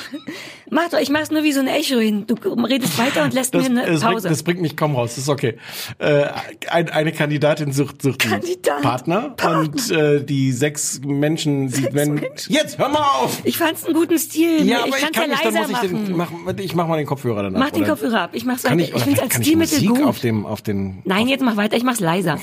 Mach doch, ich mach's nur wie so ein Echo hin. Du redest weiter und lässt das, mir eine das, bringt, Pause. das bringt mich kaum raus, das ist okay. Äh, ein, eine Kandidatin sucht, sucht Kandidat. Partner, Partner. und äh, die sechs Menschen, die Sechs wenn Menschen. jetzt hör mal auf. ich fand's einen guten Stil. Ja, ich aber ich kann ja nicht, dann leiser muss ich den mach, ich mach mal den Kopfhörer danach. Mach den oder? Kopfhörer ab. Ich mach's Kann weiter. ich, Ich, find's als Stilmittel Musik gut. auf dem auf den Nein, jetzt mach weiter. Ich mach's leiser.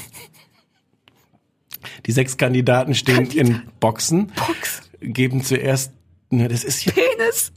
Die sechs Kandidaten stehen in Boxen, Box. Geben zuerst ne, das ist ja Penis.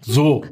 so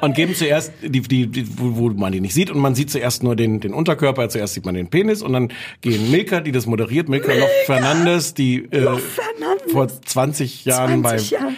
und geben zuerst die, die, die wo, wo man die nicht sieht und man sieht zuerst nur den den Unterkörper, zuerst sieht man den Penis und dann gehen Milka, die das moderiert, Milka Lof Fernandes, die äh, Fernandes. vor 20 Jahren 20 bei Jahre.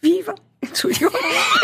Viva. Entschuldigung.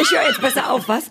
Ich höre jetzt besser auf, was?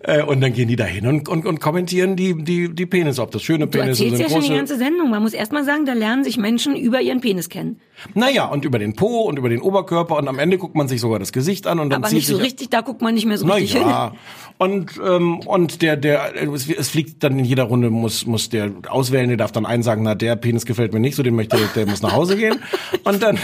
Äh, und dann gehen die da hin und, und, und kommentieren die die die Penis, ob das schöne Penisse sind, ja schon die große ganze Sendung. Man muss erst mal sagen, da lernen sich Menschen über ihren Penis kennen. Naja, und über den Po und über den Oberkörper und am Ende guckt man sich sogar das Gesicht an und dann Aber zieht nicht so richtig, da guckt man nicht mehr so richtig hin. ja. Und ähm, und der der es, fliegt dann in jeder Runde muss muss der auswählen, der darf dann einen sagen, na der Penis gefällt mir nicht, so den möchte der muss nach Hause gehen und dann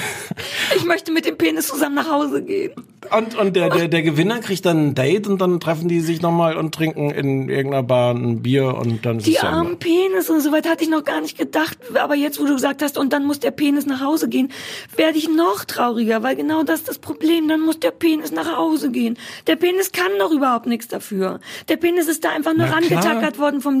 Ich möchte mit dem Penis zusammen nach Hause gehen. Und und der der der Gewinner kriegt dann ein Date und dann treffen die sich nochmal und trinken in irgendeiner Bar ein Bier und dann ist Die es zu Ende. armen Penis und so weit hatte ich noch gar nicht gedacht. Aber jetzt, wo du gesagt hast, und dann muss der Penis nach Hause gehen, werde ich noch trauriger, weil genau das ist das Problem. Dann muss der Penis nach Hause gehen. Der Penis kann doch überhaupt nichts dafür. Der Penis ist da einfach nur Na rangetackert worden vom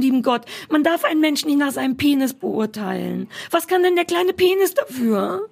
lieben Gott. Man darf einen Menschen nicht nach seinem Penis beurteilen. Was kann denn der kleine Penis dafür?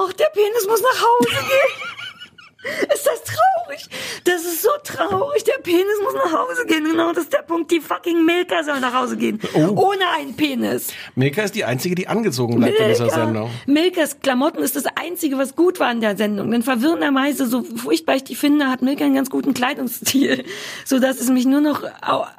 Och, der Penis muss nach Hause gehen. Ist das traurig? Das ist so traurig. Der Penis muss nach Hause gehen. Genau, das ist der Punkt. Die fucking Milka soll nach Hause gehen. Oh. Ohne einen Penis. Milka ist die einzige, die angezogen bleibt in dieser Sendung. Milkas Klamotten ist das Einzige, was gut war in der Sendung. Denn verwirrenderweise, so furchtbar ich die finde, hat Milka einen ganz guten Kleidungsstil. So dass es mich nur noch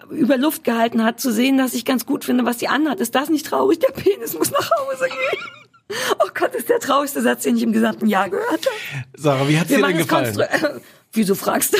über Luft gehalten hat, zu sehen, dass ich ganz gut finde, was sie anhat. Ist das nicht traurig? Der Penis muss nach Hause gehen. Oh Gott, ist der traurigste Satz, den ich im gesamten Jahr gehört habe. Sarah, wie hat's Wir dir denn gefallen? konstru- äh, Wieso fragst du?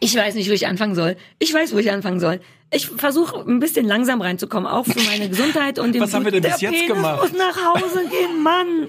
Ich weiß nicht, wo ich anfangen soll. Ich weiß, wo ich anfangen soll. Ich versuche ein bisschen langsam reinzukommen, auch für meine Gesundheit und den Was haben wir denn der bis jetzt Penis gemacht? muss nach Hause gehen, Mann.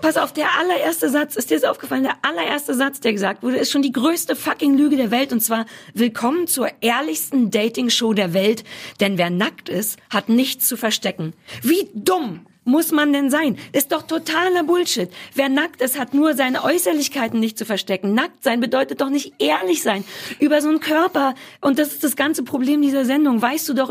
Pass auf, der allererste Satz, ist dir das aufgefallen? Der allererste Satz, der gesagt wurde, ist schon die größte fucking Lüge der Welt. Und zwar, willkommen zur ehrlichsten Dating-Show der Welt. Denn wer nackt ist, hat nichts zu verstecken. Wie dumm muss man denn sein? Ist doch totaler Bullshit. Wer nackt ist, hat nur seine Äußerlichkeiten nicht zu verstecken. Nackt sein bedeutet doch nicht ehrlich sein. Über so einen Körper, und das ist das ganze Problem dieser Sendung, weißt du doch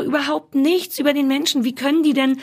überhaupt nichts über den Menschen. Wie können die denn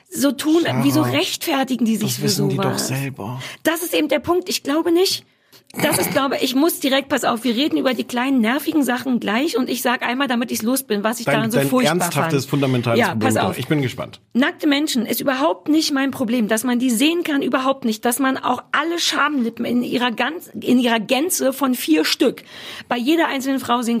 so tun, wieso rechtfertigen die sich Das für wissen sowas? die doch selber. Das ist eben der Punkt. Ich glaube nicht. Das ist, glaube ich, muss direkt, pass auf, wir reden über die kleinen nervigen Sachen gleich und ich sage einmal, damit ich los bin, was ich Dein, daran so dein furchtbar ernsthaftes, fand. fundamentales ja, Problem. pass auf. Ich bin gespannt. Nackte Menschen ist überhaupt nicht mein Problem, dass man die sehen kann, überhaupt nicht, dass man auch alle Schamlippen in ihrer ganz, in ihrer Gänze von vier Stück bei jeder einzelnen Frau sehen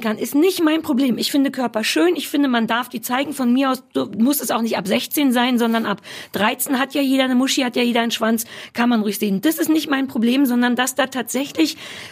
kann, ist nicht mein Problem. Ich finde Körper schön, ich finde, man darf die zeigen. Von mir aus muss es auch nicht ab 16 sein, sondern ab 13 hat ja jeder eine Muschi, hat ja jeder einen Schwanz, kann man ruhig sehen. Das ist nicht mein Problem, sondern dass da tatsächlich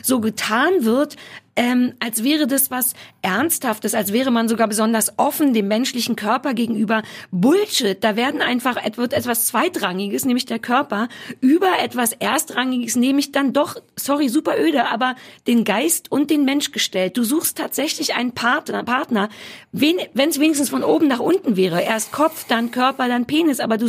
so getan wird, ähm, als wäre das was Ernsthaftes, als wäre man sogar besonders offen dem menschlichen Körper gegenüber. Bullshit, da werden einfach wird etwas Zweitrangiges, nämlich der Körper, über etwas Erstrangiges, nämlich dann doch, sorry, super öde, aber den Geist und den Mensch gestellt. Du suchst tatsächlich einen Partner, Partner wenn es wenigstens von oben nach unten wäre. Erst Kopf, dann Körper, dann Penis, aber du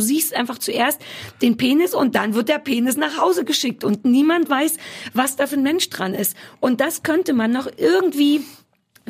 siehst einfach zuerst den Penis und dann wird der Penis nach Hause geschickt und niemand weiß, was da für ein Mensch dran ist. Und das könnte man noch irgendwie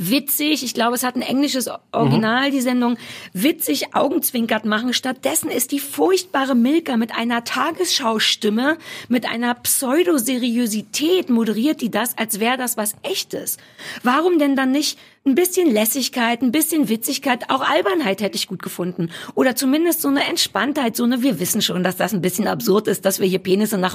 witzig, ich glaube, es hat ein englisches Original, die Sendung, witzig augenzwinkert machen. Stattdessen ist die furchtbare Milka mit einer Tagesschaustimme, mit einer Pseudoseriosität moderiert die das, als wäre das was echtes. Warum denn dann nicht ein bisschen Lässigkeit, ein bisschen Witzigkeit, auch Albernheit hätte ich gut gefunden. Oder zumindest so eine Entspanntheit, so eine, wir wissen schon, dass das ein bisschen absurd ist, dass wir hier Penisse nach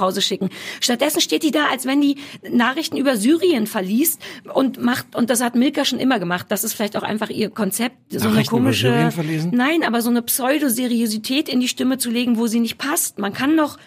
Hause schicken. Stattdessen steht die da, als wenn die Nachrichten über Syrien verliest und macht, und das hat Milka schon immer gemacht, das ist vielleicht auch einfach ihr Konzept, so eine komische, nein, aber so eine Pseudoseriosität in die Stimme zu legen, wo sie nicht passt. Man kann doch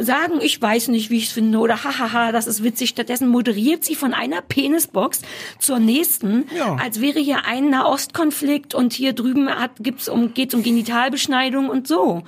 sagen, ich weiß nicht, wie ich es finde, oder hahaha, das ist witzig. Stattdessen moderiert sie von einer Penisbox zur nächsten, Ja. als wäre hier ein Nahostkonflikt und hier drüben hat, gibt's um, geht's um Genitalbeschneidung und so.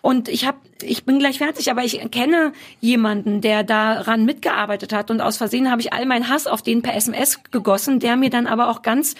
Und ich habe, ich bin gleich fertig, aber ich kenne jemanden, der daran mitgearbeitet hat und aus Versehen habe ich all meinen Hass auf den per SMS gegossen, der mir dann aber auch ganz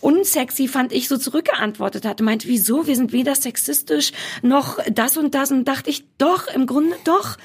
unsexy, fand ich, so zurückgeantwortet hatte. Meint, wieso? Wir sind weder sexistisch noch das und das. Und dachte ich, doch, im Grunde doch.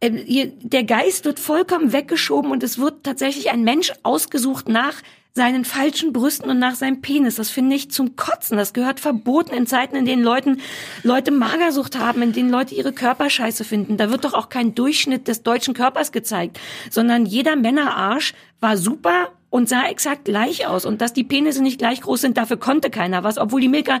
Ähm, Der Geist wird vollkommen weggeschoben und es wird tatsächlich ein Mensch ausgesucht nach seinen falschen Brüsten und nach seinem Penis. Das finde ich zum Kotzen. Das gehört verboten in Zeiten, in denen Leuten, Leute Magersucht haben, in denen Leute ihre Körperscheiße finden. Da wird doch auch kein Durchschnitt des deutschen Körpers gezeigt, sondern jeder Männerarsch war super und sah exakt gleich aus. Und dass die Penisse nicht gleich groß sind, dafür konnte keiner was, obwohl die Milka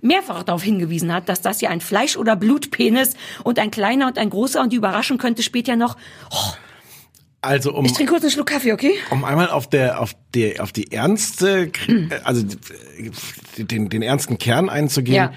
mehrfach darauf hingewiesen hat, dass das hier ein Fleisch- oder Blutpenis und ein kleiner und ein großer und die Überraschung könnte später noch, oh, Also um, ich trinke kurz einen Schluck Kaffee, okay? um einmal auf der auf die auf die ernste äh, also den den ernsten Kern einzugehen. Ja.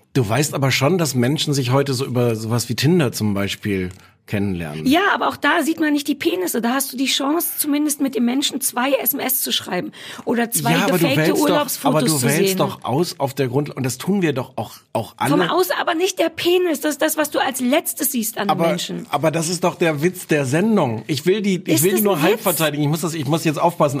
Du weißt aber schon, dass Menschen sich heute so über sowas wie Tinder zum Beispiel kennenlernen. Ja, aber auch da sieht man nicht die Penisse. Da hast du die Chance, zumindest mit dem Menschen zwei SMS zu schreiben oder zwei ja, gefakte wählst doch, Urlaubsfotos aber du zu wählst sehen. doch aus auf der Grundlage und das tun wir doch auch auch alle. Vom Aus aber nicht der Penis. Das ist das, was du als letztes siehst an aber, den Menschen. aber das ist doch der Witz der Sendung. Ich will die, ich Ist will das die nur halb verteidigen. Ich muss das, ich muss jetzt aufpassen.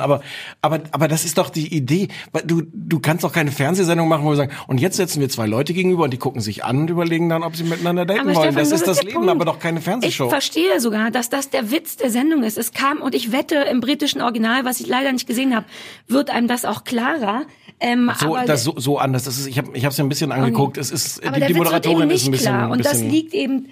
Aber, aber, aber das ist doch die Idee. Du, du kannst doch keine Fernsehsendung machen, wo wir sagen, und jetzt setzen wir zwei Leute gegenüber und die gucken sich an und überlegen dann, ob sie miteinander daten Aber wollen. Stefan, das ist das Leben, Punkt. aber doch keine Fernsehshow. Ich verstehe sogar, dass das der Witz der Sendung ist. Es kam, und ich wette, im britischen Original, was ich leider nicht gesehen habe, wird einem das auch klarer. Ähm, so, aber das so, so anders. Das ist, ich habe, ich habe es ja ein bisschen angeguckt. Es ist, Aber die, der die Witz wird eben Moderatorin nicht ist ein bisschen, klar. Und das liegt eben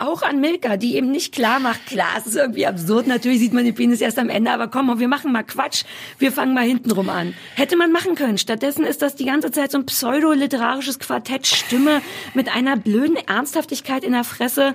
auch an Milka, die eben nicht klar macht, klar, es ist irgendwie absurd, natürlich sieht man den Penis erst am Ende, aber komm, wir machen mal Quatsch, wir fangen mal hintenrum an. Hätte man machen können. Stattdessen ist das die ganze Zeit so ein pseudo-literarisches Quartett Stimme mit einer blöden Ernsthaftigkeit in der Fresse.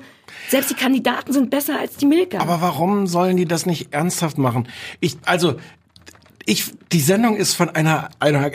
Selbst die Kandidaten sind besser als die Milka. Aber warum sollen die das nicht ernsthaft machen? Ich, also, ich, die Sendung ist von einer, einer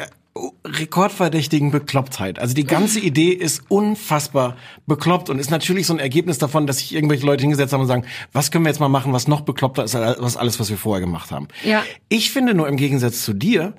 rekordverdächtigen Beklopptheit. Also die ganze Idee ist unfassbar bekloppt und ist natürlich so ein Ergebnis davon, dass sich irgendwelche Leute hingesetzt haben und sagen, was können wir jetzt mal machen, was noch bekloppter ist als alles, was wir vorher gemacht haben. Ja. Ich finde nur im Gegensatz zu dir,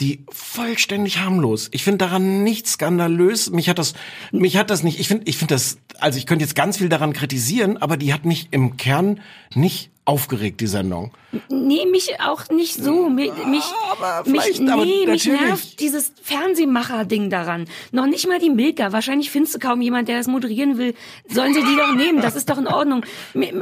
die vollständig harmlos. Ich finde daran nichts skandalös. Mich hat das, mich hat das nicht. Ich finde, ich finde das. Also ich könnte jetzt ganz viel daran kritisieren, aber die hat mich im Kern nicht aufgeregt die Sendung. Nee, mich auch nicht so. Mich, mich, Aber mich, nee, aber mich nervt dieses Fernsehmacher-Ding daran. Noch nicht mal die Milka. Wahrscheinlich findest du kaum jemand, der das moderieren will. Sollen sie die doch nehmen. Das ist doch in Ordnung.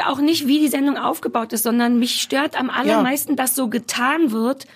Auch nicht, wie die Sendung aufgebaut ist, sondern mich stört am allermeisten, dass so getan wird,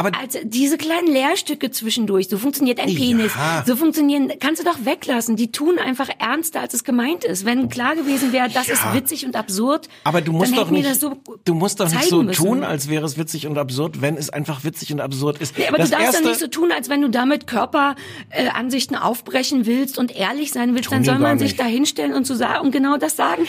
Aber also diese kleinen Lehrstücke zwischendurch, so funktioniert ein Ja. Penis, so funktionieren, kannst du doch weglassen. Die tun einfach ernster, als es gemeint ist. Wenn klar gewesen wäre, das ist witzig und absurd, Aber du musst dann doch nicht, das so du musst doch nicht so müssen. tun, als wäre es witzig und absurd, wenn es einfach witzig und absurd ist. Nee, aber das du darfst erste, doch nicht so tun, als wenn du damit Körperansichten äh, aufbrechen willst und ehrlich sein willst. Tun Dann soll man sich da hinstellen und, zu sagen, und genau das sagen.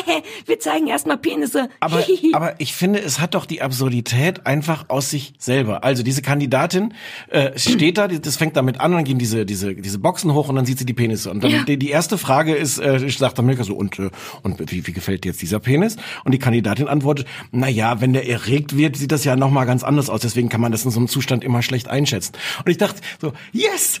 wir zeigen erstmal Penisse. aber, aber ich finde, es hat doch die Absurdität einfach aus sich selber. Also diese Kandidatin äh, steht da, das fängt damit an, und dann gehen diese diese diese Boxen hoch und dann sieht sie die Penisse und dann Ja. die, die erste Frage ist, äh, sagt dann Milka so und äh, und wie, wie gefällt dir jetzt dieser Penis? Und die Kandidatin antwortet, na ja, wenn der erregt wird, sieht das ja noch mal ganz anders aus. Deswegen kann man das in so einem Zustand immer schlecht einschätzen. Und ich dachte so, yes,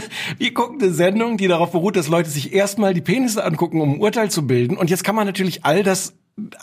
wir gucken eine Sendung, die darauf beruht, dass Leute sich erstmal die Penisse angucken, um ein Urteil zu bilden. Und jetzt kann man natürlich all das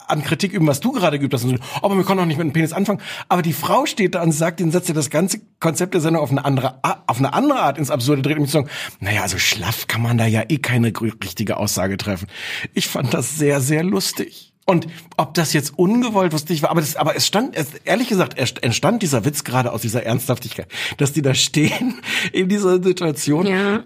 an Kritik üben, was du gerade geübt hast. Aber wir können doch nicht mit dem Penis anfangen. Aber die Frau steht da und sagt den Satz, der das ganze Konzept der Sendung auf eine andere, auf eine andere Art ins Absurde dreht. Und zu sagen, naja, also schlaff kann man da ja eh keine richtige Aussage treffen. Ich fand das sehr, sehr lustig. Und ob das jetzt ungewollt lustig war, aber, das, aber es stand, es, ehrlich gesagt, es entstand dieser Witz gerade aus dieser Ernsthaftigkeit, dass die da stehen in dieser Situation Ja.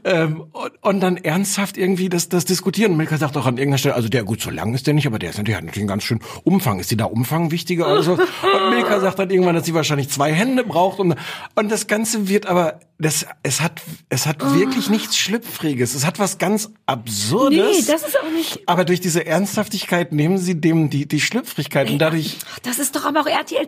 ähm, und, und dann ernsthaft irgendwie das, das diskutieren. Und Milka sagt auch an irgendeiner Stelle, also der, gut, so lang ist der nicht, aber der ist natürlich, hat natürlich einen ganz schönen Umfang. Ist die da Umfang wichtiger oder so? Und Milka sagt dann irgendwann, dass sie wahrscheinlich zwei Hände braucht und, und das Ganze wird aber, das, es hat, es hat wirklich nichts Schlüpfriges. Es hat was ganz Absurdes. Nee, das ist auch nicht. Aber durch diese Ernsthaftigkeit nehmen sie dem die, die Schlüpfrigkeit und dadurch, Das ist doch aber auch RTL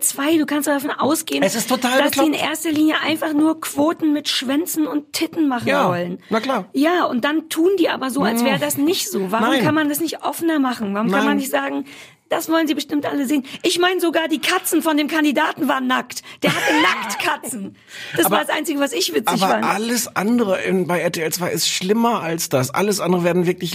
2. Du kannst doch davon ausgehen, Es ist total dass die in bekloppt. erster Linie einfach nur Quoten mit Schwänzen und Titten machen Ja, wollen. na klar. Ja, und dann tun die aber so, als wäre das nicht so. Warum Nein. kann man das nicht offener machen? Warum kann Nein. man nicht sagen, das wollen sie bestimmt alle sehen. Ich meine, sogar die Katzen von dem Kandidaten waren nackt. Der hatte Nacktkatzen. Das Aber- war das Einzige, was ich witzig aber fand. alles andere in, bei RTL 2 ist schlimmer als das. Alles andere werden wirklich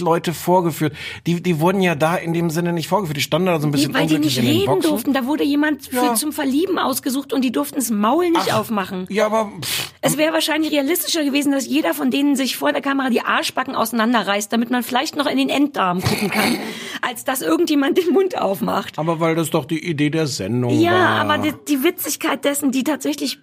Leute vorgeführt. Die, die wurden ja da in dem Sinne nicht vorgeführt. Die standen da so ein bisschen Nee, weil die nicht reden durften. Da wurde jemand für Ja. zum Verlieben ausgesucht und die durften das Maul nicht aufmachen. Ja, aber pff, Es wäre wahrscheinlich realistischer gewesen, dass jeder von denen sich vor der Kamera die Arschbacken auseinanderreißt, damit man vielleicht noch in den Enddarm gucken kann, als dass irgendjemand den Mund aufmacht. aber weil das doch die Idee der Sendung Ja, war. aber die, die Witzigkeit dessen, die tatsächlich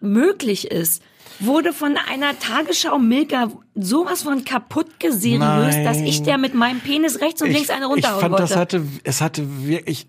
möglich ist, wurde von einer Tagesschau Milka sowas von kaputt geseriös, Nein. dass ich der mit meinem Penis rechts und links eine ich runterhauen fand, wollte. das hatte, es hatte wirklich,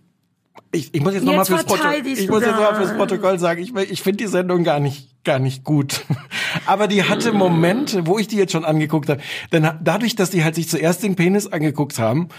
ich, ich muss jetzt nochmal fürs, Protokoll, ich muss jetzt noch mal fürs Protokoll sagen, ich, ich finde die Sendung gar nicht, gar nicht gut. Aber die hatte Momente, wo ich die jetzt schon angeguckt habe. Denn dadurch, dass die halt sich zuerst den Penis angeguckt haben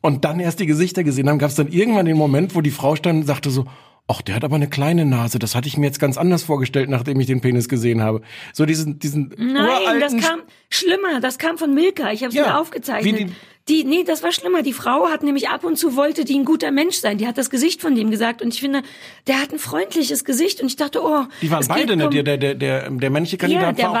und dann erst die Gesichter gesehen haben, gab es dann irgendwann den Moment, wo die Frau stand und sagte so, Ach, der hat aber eine kleine Nase. Das hatte ich mir jetzt ganz anders vorgestellt, nachdem ich den Penis gesehen habe. So diesen, diesen Nein, das kam schlimmer. Das kam von Milka. Ich habe es Ja, mir aufgezeichnet. die- die, nee, das war schlimmer. Die Frau hat nämlich ab und zu wollte die ein guter Mensch sein. Die hat das Gesicht von dem gesagt und ich finde, der hat ein freundliches Gesicht und ich dachte, oh, Die waren beide, ne? um- Der, der, der, der, der männliche Kandidat ja, der war war,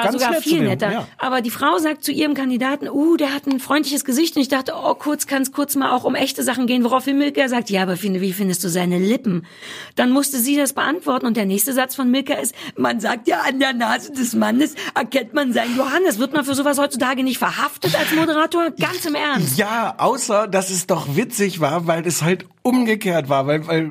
auch ganz sogar nett viel netter. Ja. Aber die Frau sagt zu ihrem Kandidaten, uh, der hat ein freundliches Gesicht. Und ich dachte, oh, kurz kann es kurz mal auch um echte Sachen gehen. Woraufhin Milka sagt, ja, aber finde, wie findest du seine Lippen? Dann musste sie das beantworten. Und der nächste Satz von Milka ist, man sagt ja, an der Nase des Mannes erkennt man seinen Johannes. Wird man für sowas heutzutage nicht verhaftet als Moderator? Ganz im Ernst. Ja, außer, dass es doch witzig war, weil es halt umgekehrt war, weil, weil,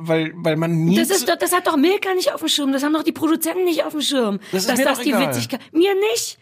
weil, weil man nie. Das ist doch, das hat doch Milka nicht auf dem Schirm, das haben doch die Produzenten nicht auf dem Schirm. Das ist dass mir das doch die egal. Witzigkeit. Mir nicht.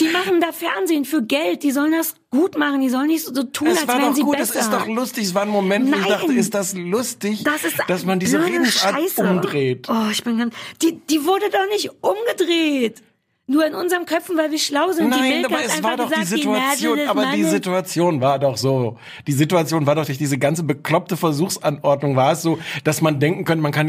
die machen da Fernsehen für Geld, die sollen das gut machen, die sollen nicht so, tun, es als war wären doch sie gut, besser. es ist doch lustig. Es war ein Moment, wo ich Nein. dachte, ist das lustig, Das ist dass man diese Redensart Scheiße. umdreht. Oh, ich bin ganz, die, die wurde doch nicht umgedreht. Nur in unserem Köpfen, weil wir schlau sind. die Nein, aber es war doch die gesagt, Situation, Nase des aber die Situation war doch so. Die Situation war doch durch diese ganze bekloppte Versuchsanordnung war es so, dass man denken könnte, man kann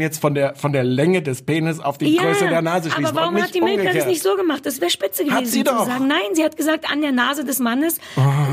jetzt von der von der Länge des Penis auf die Größe der Nase schließen. Aber warum hat die Milka das nicht so gemacht? Das wäre spitze gewesen Hat sie doch. sagen. Nein, sie hat gesagt, an der Nase des Mannes,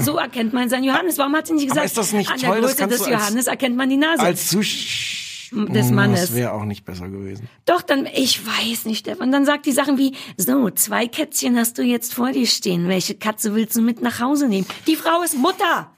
so erkennt man seinen Johannes. Warum hat sie nicht Aber gesagt, ist das nicht an toll? der Größe des Johannes erkennt man die Nase Als Zusch des Mannes? Das wäre auch nicht besser gewesen. Doch, dann, ich weiß nicht, Stefan. Dann sagt die Sachen wie, so, zwei Kätzchen hast du jetzt vor dir stehen. Welche Katze willst du mit nach Hause nehmen? Die Frau ist Mutter.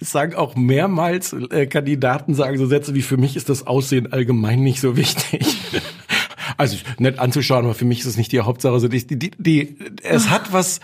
Es sagen auch mehrmals äh, Kandidaten sagen so Sätze wie für mich ist das Aussehen allgemein nicht so wichtig. Also nett anzuschauen, aber für mich ist es nicht die Hauptsache. Also die, die, die, die es hat was,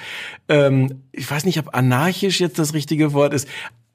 ähm, ich weiß nicht, ob anarchisch jetzt das richtige Wort ist.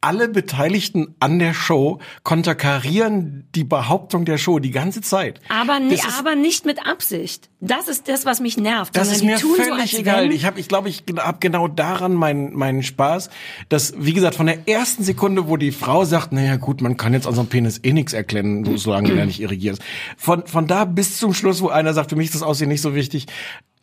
Alle Beteiligten an der Show konterkarieren die Behauptung der Show die ganze Zeit. Aber, nee, ist- aber nicht mit Absicht. Das ist das, was mich nervt. Das ist mir so, völlig als egal. Ich habe, ich glaube, ich habe genau daran meinen meinen Spaß, dass wie gesagt von der ersten Sekunde, wo die Frau sagt, naja gut, man kann jetzt an so einem Penis eh nichts erkennen, so- solange er nicht irrigiert ist. Von von da bis zum Schluss, wo einer sagt, für mich ist das Aussehen nicht so wichtig,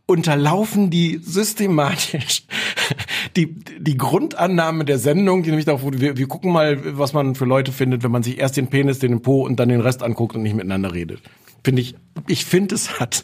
unterlaufen die systematisch die die Grundannahme der Sendung, die nämlich darauf, wir, wir gucken mal, was man für Leute findet, wenn man sich erst den Penis, den Po und dann den Rest anguckt und nicht miteinander redet. Finde ich, ich finde es hat.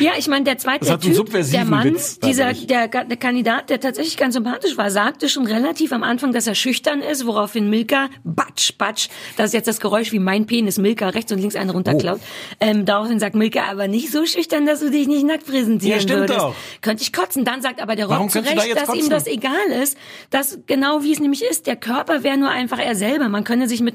Ja, ich meine, der zweite einen Typ, der Mann, Witz dieser, der, der Kandidat, der tatsächlich ganz sympathisch war, sagte schon relativ am Anfang, dass er schüchtern ist, woraufhin Milka, batsch, batsch, das ist jetzt das Geräusch wie mein Penis, Milka rechts und links einen runterklaut. Oh. Ähm, daraufhin sagt Milka, aber nicht so schüchtern, dass du dich nicht nackt präsentieren Ja, stimmt würdest. doch. Könnte ich kotzen. Dann sagt aber der Rock zu da dass ihm kotzen? das egal ist, dass genau wie es nämlich ist, der Körper wäre nur einfach er selber. Man könne sich mit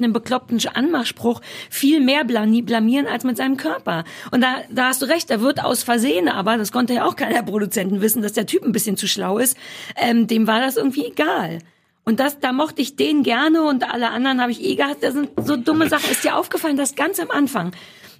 einem bekloppten Anmachspruch viel mehr blami- blamieren als mit seinem Körper. Und da, da hast du recht, da wird aus Versehen, aber das konnte ja auch keiner Produzenten wissen, dass der Typ ein bisschen zu schlau ist. Ähm, dem war das irgendwie egal. Und das, da mochte ich den gerne und alle anderen habe ich eh gehabt. Das sind so dumme Sachen. Ist dir aufgefallen, dass ganz am Anfang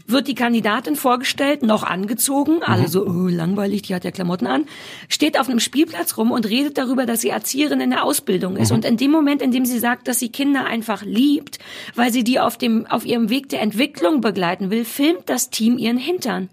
wird die Kandidatin vorgestellt, noch angezogen, alle so, oh, langweilig, die hat ja Klamotten an, steht auf einem Spielplatz rum und redet darüber, dass sie Erzieherin in der Ausbildung ist. Und in dem Moment, in dem sie sagt, dass sie Kinder einfach liebt, weil sie die auf dem, auf ihrem Weg der Entwicklung begleiten will, filmt das Team ihren Hintern.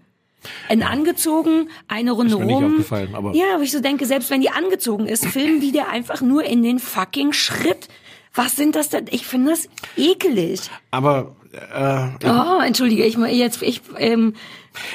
In angezogen, eine Runde Ist mir nicht rum. aufgefallen, aber- ja, aber ich so denke, selbst wenn die angezogen ist, filmen die der einfach nur in den fucking Schritt. Was sind das denn? Ich finde das ekelig. Aber äh, Oh, entschuldige, ich jetzt ich ähm,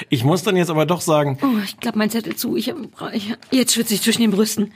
ich muss dann jetzt aber doch sagen, oh, ich klappe meinen Zettel zu. Ich, ich jetzt schwitze ich zwischen den Brüsten.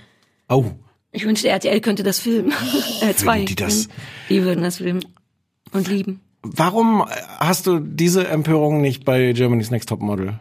oh, Ich wünschte, RTL könnte das filmen. äh, zwei. die das? Die würden das filmen und lieben. warum hast du diese Empörung nicht bei Germany's Next Top Model?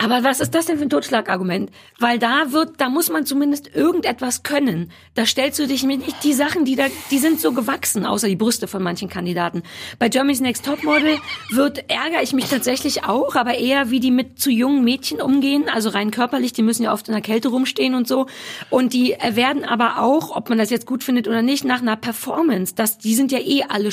Aber was ist das denn für ein Totschlagargument? Weil da wird, da muss man zumindest irgendetwas können. Da stellst du dich mit nicht die Sachen, die da, die sind so gewachsen, außer die Brüste von manchen Kandidaten. Bei Germany's Next Topmodel wird ärgere ich mich tatsächlich auch, aber eher wie die mit zu jungen Mädchen umgehen, also rein körperlich, die müssen ja oft in der Kälte rumstehen und so. Und die äh, werden aber auch, ob man das jetzt gut findet oder nicht, nach einer Performance, das, die sind ja eh alle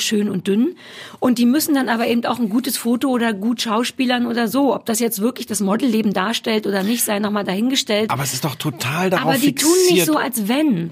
schön und dünn. Und die müssen dann aber eben auch ein gutes Foto oder gut Schauspielern oder so. Ob das jetzt wirklich das Modelleben darstellt oder nicht, sei nochmal dahingestellt. Aber es ist doch total darauf Aber die fixiert. tun nicht so, als wenn.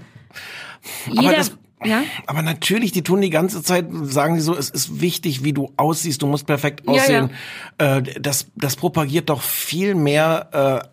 Jeder, das, ja? aber natürlich, die tun die ganze Zeit, sagen sie so, es ist wichtig, wie du aussiehst, du musst perfekt Ja, aussehen. Äh, das, das propagiert doch viel mehr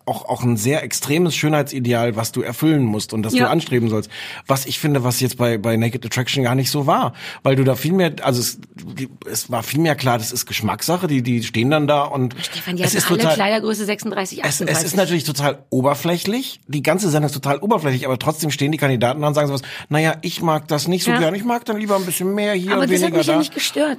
äh, auch, auch ein sehr extremes Schönheitsideal, was du erfüllen musst und das Ja. du anstreben sollst. Was ich finde, was jetzt bei, bei Naked Attraction gar nicht so war. Weil du da viel mehr, also es, die, es war viel mehr klar, das ist Geschmackssache, die, die stehen dann da und Stefan, die es ist alle total, Kleidergröße 36, es, 38. es ist natürlich total oberflächlich. Die ganze Sendung ist total oberflächlich, aber trotzdem stehen die Kandidaten da und sagen sowas, naja, ich mag das nicht so Ja. gern, ich mag dann lieber ein bisschen mehr hier Aber und das hat weniger mich da. ja nicht gestört,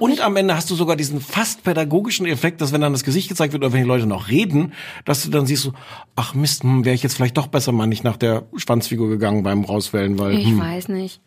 und nicht? am Ende hast du sogar diesen fast pädagogischen Effekt, dass wenn dann das Gesicht gezeigt wird oder wenn die Leute noch reden, dass du dann siehst so, ach Mist, hm, wäre ich jetzt vielleicht doch besser mal nicht nach der Schwanzfigur gegangen beim Rauswählen, weil Ich hm. weiß nicht.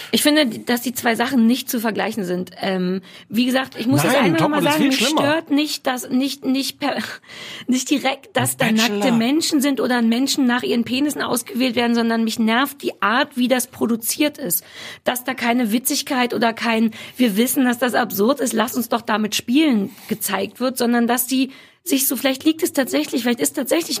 Ich finde, dass die zwei Sachen nicht zu vergleichen sind. Ähm, wie gesagt, ich muss Nein, das einmal Top mal sagen, mich schlimmer. stört nicht, dass nicht nicht per, nicht direkt, dass da nackte Menschen sind oder Menschen nach ihren Penissen ausgewählt werden, sondern mich nervt die Art, wie das produziert ist. Dass da keine Witzigkeit oder kein wir wissen, dass das absurd ist, lass uns doch damit spielen gezeigt wird, sondern dass die sich so, vielleicht liegt es tatsächlich, vielleicht ist tatsächlich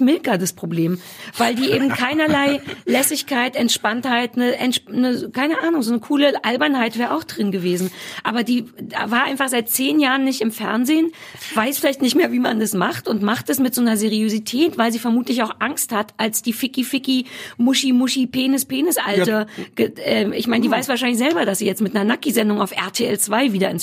Milka das Problem, weil die eben keinerlei Lässigkeit, Entspanntheit, eine, eine keine Ahnung, so eine coole Albernheit wäre auch drin gewesen. Aber die war einfach seit zehn Jahren nicht im Fernsehen, weiß vielleicht nicht mehr, wie man das macht und macht es mit so einer Seriosität, weil sie vermutlich auch Angst hat, als die Ficky Ficky Muschi Muschi Penis Penis Alte. ge- äh, Ich meine, die weiß wahrscheinlich selber, dass sie jetzt mit einer Nacki-Sendung auf RTL 2 wieder ins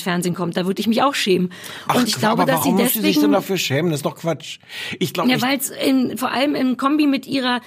Fernsehen kommt. Da würde ich mich auch schämen. und ich glaube, dass sie muss sie sich denn deswegen dafür schämen? Das ist doch Quatsch. Ich glaube, ja, weil es vor allem im Kombi mit ihrer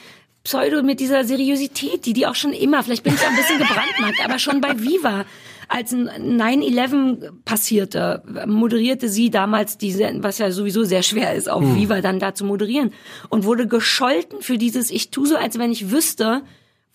Pseudo, mit dieser Seriosität, die die auch schon immer, vielleicht bin ich ein bisschen gebrandmarkt, aber schon bei Viva, als ein 9-11 passierte, moderierte sie damals diese, was ja sowieso sehr schwer ist, auf Viva dann da zu moderieren und wurde gescholten für dieses, ich tu so, als wenn ich wüsste,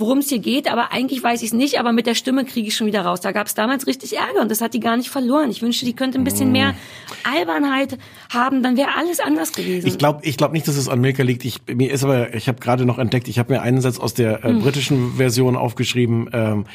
worum es hier geht, aber eigentlich weiß ich es nicht, aber mit der Stimme kriege ich schon wieder raus. Da gab es damals richtig Ärger und das hat die gar nicht verloren. Ich wünschte, die könnte ein bisschen mehr Albernheit haben, dann wäre alles anders gewesen. Ich glaube ich glaub nicht, dass es an Milka liegt. Ich, mir ist aber, ich habe gerade noch entdeckt, ich habe mir einen Satz aus der Hm. äh, britischen Version aufgeschrieben, ähm,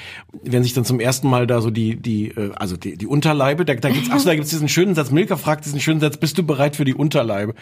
wenn sich dann zum ersten Mal da so die, die äh, also die, die Unterleibe, da, da gibt's, ach so, da gibt's diesen schönen Satz, Milka fragt diesen schönen Satz, bist du bereit für die Unterleibe?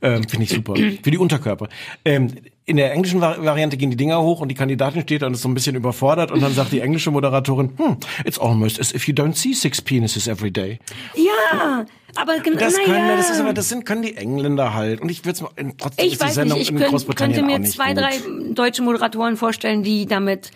Ähm, Finde ich super. für die Unterkörper. Ähm, in der englischen Vari- Variante gehen die Dinger hoch und die Kandidatin steht da und ist so ein bisschen überfordert und dann sagt die englische Moderatorin, hm, it's almost as if you don't see six penises every day. Ja, aber genau, Das können, naja. das ist aber, das sind, können die Engländer halt. Und ich würde es mal, trotzdem ich ist die weiß Sendung nicht, ich in könnt, Großbritannien könnte mir zwei, gut. drei deutsche Moderatoren vorstellen, die damit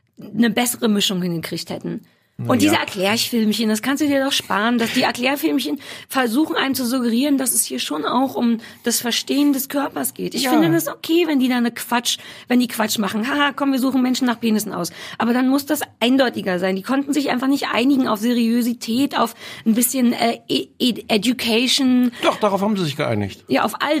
eine bessere Mischung hingekriegt hätten. Und diese Erklärfilmchen, das kannst du dir doch sparen, dass die Erklärfilmchen versuchen einem zu suggerieren, dass es hier schon auch um das Verstehen des Körpers geht. Ich Ja. finde das okay, wenn die da eine Quatsch, wenn die Quatsch machen. Haha, komm, wir suchen Menschen nach Penissen aus. Aber dann muss das eindeutiger sein. Die konnten sich einfach nicht einigen auf Seriosität, auf ein bisschen äh, E- E- Education, Doch, darauf haben sie sich geeinigt. ja, auf all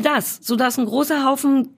das, sodass ein großer Haufen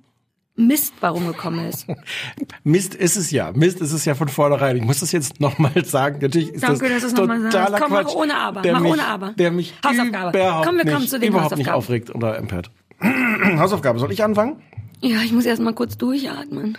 Mist bei rumgekommen ist. Mist ist es ja. Mist ist es ja von vornherein. Ich muss das jetzt nochmal sagen. Natürlich ist Danke, das dass du es nochmal sagst. Komm, mach Quatsch, ohne Aber. Der Mach mich, ohne Aber. Der mich Hausaufgabe. überhaupt Komm, wir kommen nicht, zu den überhaupt nicht aufregt oder empört. Hausaufgabe. Soll ich anfangen? Ja, ich muss erst mal kurz durchatmen.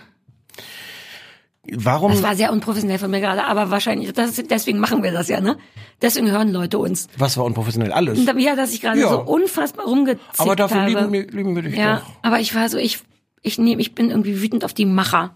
Warum? Das war sehr unprofessionell von mir gerade, aber wahrscheinlich, das, deswegen machen wir das ja, ne? Deswegen hören Leute uns. was war unprofessionell? Alles. Ja, dass ich gerade Ja. so unfassbar rumgezickt Aber dafür habe. lieben, wir- lieben wir dich Ja, doch. aber ich war so, ich, ich nehme, ich bin irgendwie wütend auf die Macher.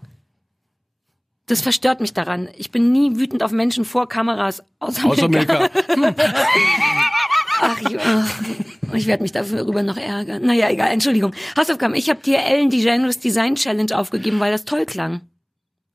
Das verstört mich daran. Ich bin nie wütend auf Menschen vor Kameras, außer, Außer Milka. Milka. Ach, ich, ach, ich werde mich darüber noch ärgern. Naja, egal, Entschuldigung. Hausaufgaben. Ich habe dir Ellen DeGeneres Design Challenge aufgegeben, weil das toll klang.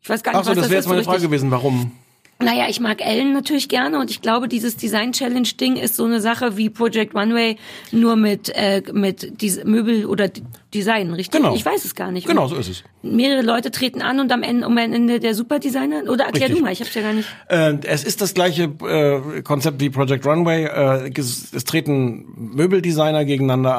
Ich weiß gar nicht, Ach so, was das das wäre jetzt meine so Frage gewesen. Warum? Naja, ich mag Ellen natürlich gerne und ich glaube, dieses Design Challenge Ding ist so eine Sache wie Project Runway, nur mit, äh, mit dies Möbel oder Design, richtig? Genau. Ich weiß es gar nicht. Genau, so ist es. Mehrere Leute treten an und am Ende, um am Ende der Superdesigner, oder erklär Richtig. du mal, ich hab's ja gar nicht. Äh, es ist das gleiche äh, Konzept wie Project Runway. Äh, es, es treten Möbeldesigner gegeneinander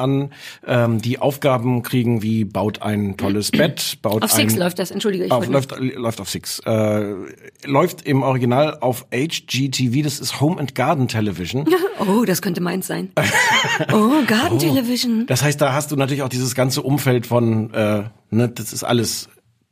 an, ähm, die Aufgaben kriegen wie baut ein tolles Bett, baut Auf ein Six läuft das, entschuldige, ich auf, läuft, läuft auf Six. Äh, läuft im Original auf HGTV, das ist Home and Garden Television. Oh, das könnte meins sein. Oh, Garden Television. Das heißt, da hast du natürlich auch dieses ganze Umfeld von, äh, ne, das ist alles,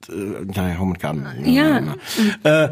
äh, naja, Home and Garden. Ja. Äh, äh,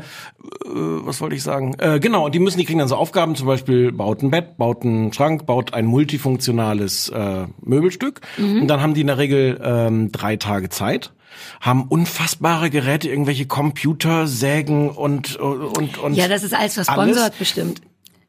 was wollte ich sagen? Äh, genau, und die müssen, die kriegen dann so Aufgaben, zum Beispiel baut ein Bett, baut einen Schrank, baut ein multifunktionales äh, Möbelstück. Und dann haben die in der Regel ähm, drei Tage Zeit haben unfassbare Geräte, irgendwelche Computer, Sägen und und und Ja, das ist alles versponsert bestimmt.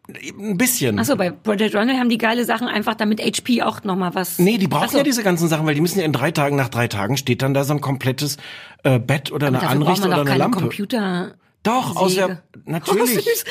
Ein bisschen. Achso, bei Project Runway haben die geile Sachen einfach, damit HP auch nochmal was. Nee, die brauchen so. ja diese ganzen Sachen, weil die müssen ja in drei Tagen, nach drei Tagen steht dann da so ein komplettes äh, Bett oder eine Dafür braucht Anrichtung man oder eine keine Lampe. Computer. Doch, aus Säge. der, Oh, natürlich. süß.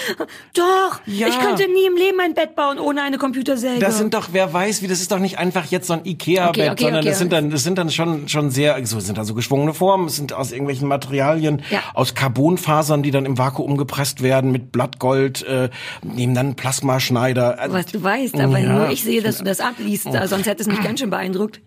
Doch, Ja. ich könnte nie im Leben ein Bett bauen ohne eine Computersäge. Das sind doch, wer weiß, wie das ist doch nicht einfach jetzt so ein Ikea-Bett, Okay, okay, sondern okay. das sind dann, das sind dann schon schon sehr, so sind da so geschwungene Formen, es sind aus irgendwelchen Materialien, Ja. aus Carbonfasern, die dann im Vakuum gepresst werden mit Blattgold, äh, nehmen dann Plasmaschneider. Also, was du weißt, aber Ja. nur ich sehe, dass du das abliest, sonst hätte es mich ganz schön beändruckt.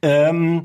Ähm,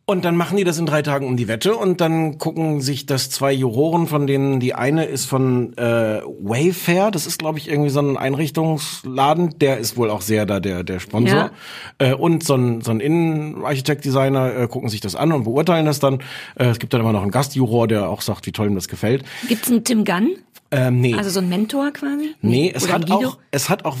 Und dann machen die das in drei Tagen um die Wette und dann gucken sich das zwei Juroren, von denen die eine ist von äh, Wayfair, das ist glaube ich irgendwie so ein Einrichtungsladen, der ist wohl auch sehr da der der Sponsor. Äh, und so ein, so ein Innenarchitekt-Designer äh, gucken sich das an und beurteilen das dann. Äh, es gibt dann immer noch einen Gastjuror, der auch sagt, wie toll ihm das gefällt. Gibt's einen Tim Gunn? Ähm, nee. Also so ein Mentor quasi? Nee, es Oder hat auch, es hat auch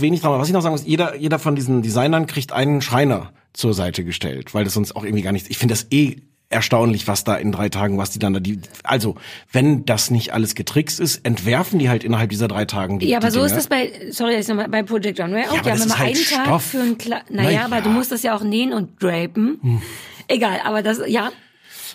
wenig Drama. Was ich noch sagen muss, jeder, jeder von diesen Designern kriegt einen Schreiner zur Seite gestellt, weil das sonst auch irgendwie gar nichts, ich finde das eh erstaunlich, was da in drei Tagen, was die dann da, die, also, wenn das nicht alles getrickst ist, entwerfen die halt innerhalb dieser drei Tagen die Ja, aber die so ist Dinge. das bei, sorry, ich nochmal, bei Project Runway auch. aber die haben das immer ist halt einen Tag Stoff. für ein Kla Naja, Na aber ja. du musst das ja auch nähen und drapen. Hm. Egal, aber das, ja,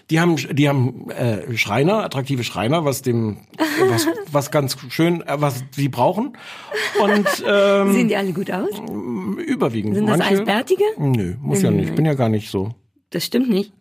Die haben, die haben äh, Schreiner, attraktive Schreiner, was dem, was, was ganz schön, äh, was sie brauchen. Und ähm, sehen die alle gut aus? überwiegend. Sind das Manche, alles Bärtige? Nö, muss ja nicht. Bin ja gar nicht so. Das stimmt nicht.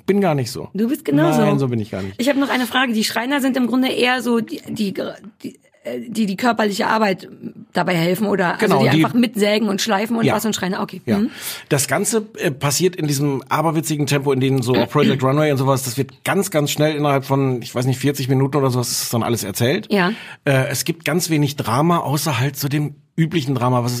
Bin gar nicht so. Du bist genauso. Nein, so bin ich gar nicht. Ich habe noch eine Frage. Die Schreiner sind im Grunde eher so die, die, die, die, die körperliche Arbeit dabei helfen oder Genau, also die, die- einfach mitsägen und schleifen und Ja. was und Schreiner. Okay. Ja. Mhm. Das Ganze äh, passiert in diesem aberwitzigen Tempo, in dem so auch Project Runway und sowas, das wird ganz, ganz schnell innerhalb von, ich weiß nicht, 40 Minuten oder sowas ist dann alles erzählt. Ja. Äh, es gibt ganz wenig Drama, außer halt zu dem üblichen Drama, was ist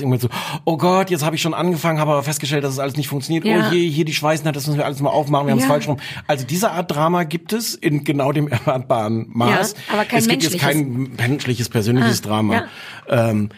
irgendwie so, oh Gott, jetzt habe ich schon angefangen, habe aber festgestellt, dass es alles nicht funktioniert. Ja. Oh je, hier die Schweißen, das müssen wir alles mal aufmachen, wir haben es Ja. falsch rum. Also diese Art Drama gibt es in genau dem erwartbaren Maß. Ja, aber kein es gibt jetzt menschliches. kein menschliches, persönliches Ah, Drama. Ähm,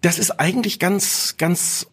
das ist eigentlich ganz, ganz,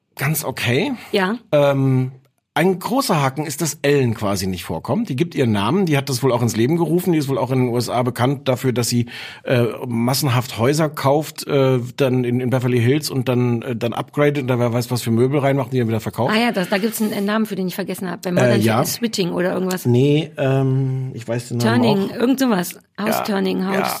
ganz okay. Ja. Ähm, ein großer Haken ist, dass Ellen quasi nicht vorkommt. Die gibt ihren Namen, die hat das wohl auch ins Leben gerufen. Die ist wohl auch in den USA bekannt dafür, dass sie äh, massenhaft Häuser kauft, äh, dann in, in Beverly Hills und dann äh, dann upgradet und da wer weiß was für Möbel reinmacht, die dann wieder verkauft. Ah ja, das, da gibt's einen, einen Namen für den ich vergessen habe. Bei Modern Äh, ja. Switching oder irgendwas. Nee, ähm, ich weiß den Namen Turning, irgend sowas. House Ja, Turning, House. Ja,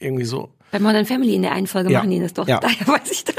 irgendwie so. Bei Modern Family in der einen Folge Ja. machen die das doch. Ja. Daher weiß ich das.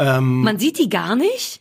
Ja. Ähm, Man sieht die gar nicht.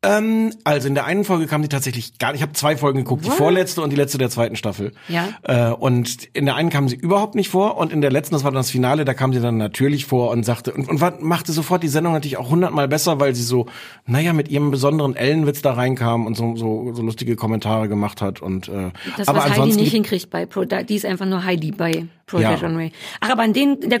Ähm, also in der einen Folge kam die tatsächlich gar nicht. Ich habe zwei Folgen geguckt, die What? vorletzte und die letzte der zweiten Staffel. Ja. Äh, und in der einen kam sie überhaupt nicht vor und in der letzten, das war dann das Finale, da kam sie dann natürlich vor und sagte und, und war, machte sofort die Sendung natürlich auch hundertmal besser, weil sie so, naja, mit ihrem besonderen Ellenwitz da reinkam und so so, so lustige Kommentare gemacht hat und äh, Das, aber was Heidi ansonsten nicht gibt- hinkriegt bei Pro, die ist einfach nur Heidi bei Project Ja. Runway. Ach, aber in, den, in der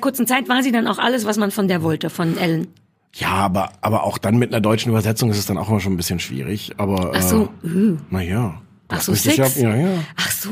kurzen Zeit war sie dann auch alles, was man von der wollte, von Ellen. Ja, aber aber auch dann mit einer deutschen Übersetzung ist es dann auch immer schon ein bisschen schwierig. Aber Ach so, äh, naja. Ach so, Six? Ja, ja, ja. Ach so,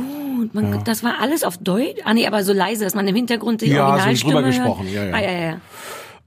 man, das war alles auf Deutsch? Ah nee, aber so leise, dass man im Hintergrund die Ja, so Originalstimme drüber hört. gesprochen, ja, ja. Ah, ja, ja, ja.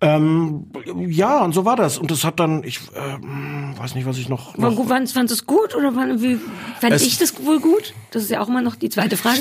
Ähm, ja, und so war das. Und das hat dann, ich ähm, weiß nicht, was ich noch. Noch gut, fandst, du es gut oder fand, wie, fand Es- ich das wohl gut? Das ist ja auch immer noch die zweite Frage.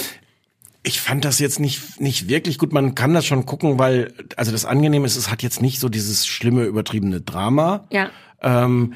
Ich fand das jetzt nicht nicht wirklich gut. Man kann das schon gucken, weil also das Angenehme ist, es hat jetzt nicht so dieses schlimme übertriebene Drama. Ja. Ähm,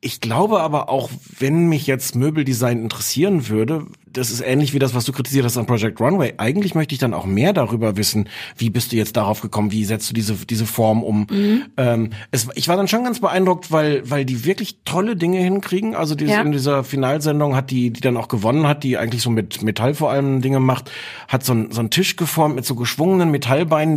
ich glaube aber auch, wenn mich jetzt Möbeldesign interessieren würde, das ist ähnlich wie das, was du kritisiert hast an Project Runway. Eigentlich möchte ich dann auch mehr darüber wissen, wie bist du jetzt darauf gekommen, wie setzt du diese diese Form um. Mhm. Ähm, es, ich war dann schon ganz beeindruckt, weil weil die wirklich tolle Dinge hinkriegen. Also diese, Ja. in dieser Finalsendung hat die, die dann auch gewonnen hat, die eigentlich so mit Metall vor allem Dinge macht, hat so, ein, so einen Tisch geformt mit so geschwungenen Metallbeinen,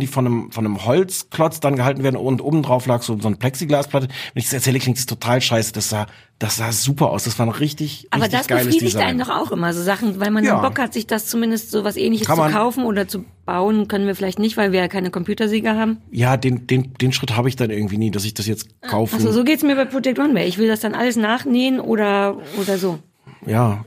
die von einem von einem Holzklotz dann gehalten werden und oben drauf lag so, so eine Plexiglasplatte. Wenn ich das erzähle, klingt es total scheiße. Das sah das sah super aus. Das war ein richtig Aber richtig das geiles befriedigt Design. einen doch auch immer, so Sachen, weil man Ja. Bock hat, sich das zumindest so was ähnliches Kann zu kaufen oder zu bauen, können wir vielleicht nicht, weil wir ja keine Computersieger haben. Ja, den den den Schritt habe ich dann irgendwie nie, dass ich das jetzt kaufe. Also so geht's mir bei Project Runway. Ich will das dann alles nachnähen oder oder so. ja,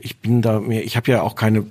ich bin da mir, ich habe ja auch keine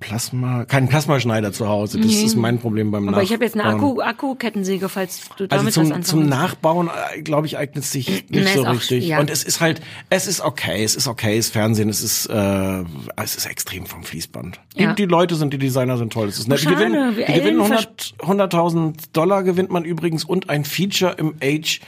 Plasma, keinen Plasmaschneider zu Hause. Das ist mein Problem beim Aber ich habe jetzt eine Nachbauen. Akku Akku-Kettensäge, falls du Also damit was zum, anfangen zum. Nachbauen, äh, glaube ich, eignet es sich Nee, nicht so richtig. ja. Und es ist halt, es ist okay, es ist okay, es ist Fernsehen, es ist, äh, es ist extrem vom Fließband. Die, Ja. die Leute sind, die Designer sind toll. Es ist nett. Die schade, gewinnen, wir die gewinnen Ellen 100 100.000 Dollar gewinnt man übrigens und ein Feature im Age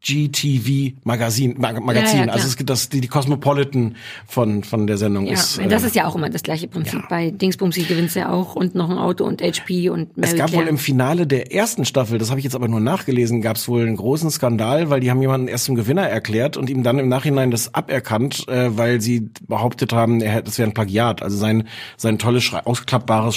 GTV Magazin, Mag Magazin. Ja, ja, also es gibt das, die, die Cosmopolitan von, von der Sendung Ja, ist. das äh, ist ja auch immer das gleiche Prinzip. ja. Bei Dingsbumsi gewinnst du ja auch und noch ein Auto und HP und Mary Es gab Claire. wohl im Finale der ersten Staffel, das habe ich jetzt aber nur nachgelesen, gab es wohl einen großen Skandal, weil die haben jemanden erst zum Gewinner erklärt und ihm dann im Nachhinein das aberkannt, äh, weil sie behauptet haben, er hätte, das wäre ein Plagiat. Also sein sein tolles Schrei ausklappbares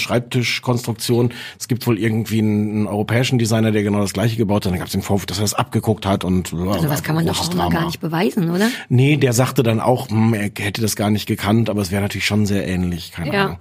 Schreibtischkonstruktion. Es gibt wohl irgendwie einen, einen europäischen Designer, der genau das gleiche gebaut hat. Dann gab es den Vorwurf, dass er das abgeguckt hat und Also was kann man doch auch mal gar nicht beweisen, oder? Nee, der sagte dann auch, hm, er hätte das gar nicht gekannt, aber es wäre natürlich schon sehr ähnlich, keine Ja. Ahnung.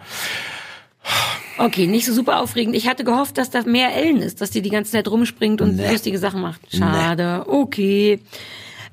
Okay, nicht so super aufregend. Ich hatte gehofft, dass da mehr Ellen ist, dass die die ganze Zeit rumspringt und Nee. lustige Sachen macht. Schade. Okay.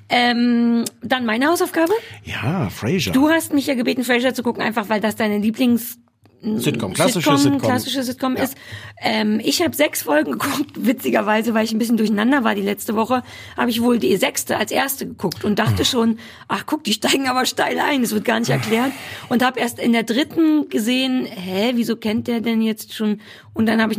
Ähm, dann meine Hausaufgabe. Ja, Frasier. Du hast mich ja gebeten, Frasier zu gucken, einfach weil das deine Lieblings Sitcom, klassische Sitcom, Sitcom. klassische Sitcom Ja. ist. Ähm, ich habe sechs Folgen geguckt, witzigerweise, weil ich ein bisschen durcheinander war die letzte Woche, habe ich wohl die sechste als erste geguckt und dachte schon, ach guck, die steigen aber steil ein, das wird gar nicht erklärt. Und habe erst in der dritten gesehen, hä, wieso kennt der denn jetzt schon? Und dann habe ich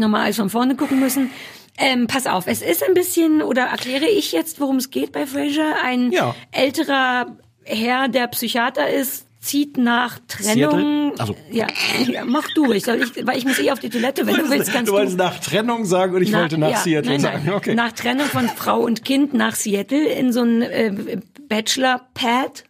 nochmal alles von vorne gucken müssen. Ähm, pass auf, es ist ein bisschen, oder erkläre ich jetzt, worum es geht bei Frasier? Ein Ja. älterer Herr, der Psychiater ist, zieht nach Trennung. Seattle? Ach so. Ja, ja, mach du. Ich soll ich, weil ich muss eh auf die Toilette, wenn du willst, kannst du du. wolltest nach Trennung sagen und ich wollte nach ja, Seattle nein, sagen. Okay. Nach Trennung von Frau und Kind nach Seattle in so ein äh, Bachelor-Pad.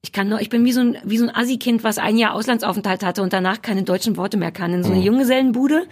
Ich kann nur, ich bin wie so ein, wie so ein Assi-Kind, was ein Jahr Auslandsaufenthalt hatte und danach keine deutschen Worte mehr kann. In Mhm. so eine Junggesellenbude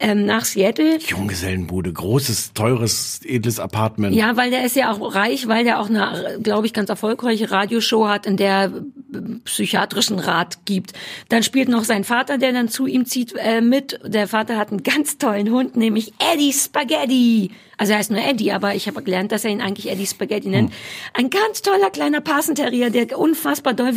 ähm, nach Seattle. Junggesellenbude, großes, teures, edles Apartment. Ja, weil der ist ja auch reich, weil der auch eine, glaube ich, ganz erfolgreiche Radioshow hat, in der äh, psychiatrischen Rat gibt. Dann spielt noch sein Vater, der dann zu ihm zieht, äh, mit. Der Vater hat einen ganz tollen Hund, nämlich Eddie Spaghetti. Also er heißt nur Eddie, aber ich habe gelernt, dass er ihn eigentlich Eddie Spaghetti nennt. Ein ganz toller kleiner Parsenterrier, der unfassbar doll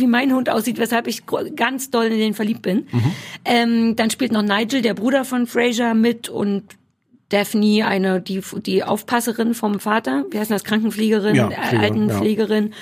wie mein Hund aussieht, weshalb ich ganz doll in den verliebt bin. Ähm, dann spielt noch Nigel, der Bruder von Fraser, mit und Daphne, eine, die, die Aufpasserin vom Vater, wie heißt das, Krankenpflegerin, Ja, äh, Pflegerin, Altenpflegerin.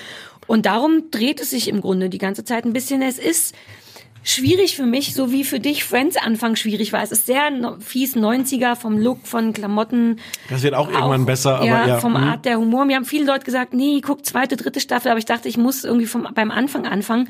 Und darum dreht es sich im Grunde die ganze Zeit ein bisschen. Es ist schwierig für mich, so wie für dich Friends Anfang schwierig war. Es ist sehr fies 90er vom Look, von Klamotten. Das wird auch irgendwann besser, aber ja, ja, vom mhm. Art der Humor. Mir haben viele Leute gesagt, nee, guck zweite, dritte Staffel, aber ich dachte, ich muss irgendwie vom, beim Anfang anfangen.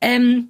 Ähm,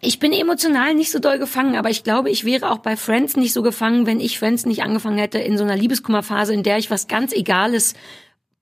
ich bin emotional nicht so doll gefangen, aber ich glaube, ich wäre auch bei Friends nicht so gefangen, wenn ich Friends nicht angefangen hätte in so einer Liebeskummerphase, in der ich was ganz Egales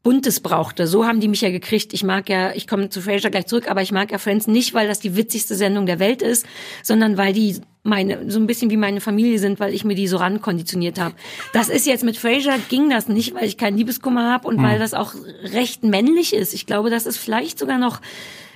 Buntes brauchte. So haben die mich ja gekriegt. Ich mag ja, ich komme zu Frasier gleich zurück, aber ich mag ja Friends nicht, weil das die witzigste Sendung der Welt ist, sondern weil die meine so ein bisschen wie meine Familie sind, weil ich mir die so rankonditioniert habe. Das ist jetzt mit Frasier ging das nicht, weil ich keinen Liebeskummer habe und weil das auch recht männlich ist. Ich glaube, das ist vielleicht sogar noch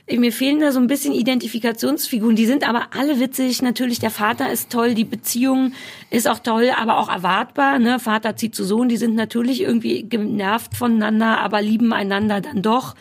mir fehlen da so ein bisschen Identifikationsfiguren. Die sind aber alle witzig. Natürlich, der Vater ist toll, die Beziehung ist auch toll, aber auch erwartbar. Ne? Vater zieht zu Sohn, die sind natürlich irgendwie genervt voneinander, aber lieben einander dann doch.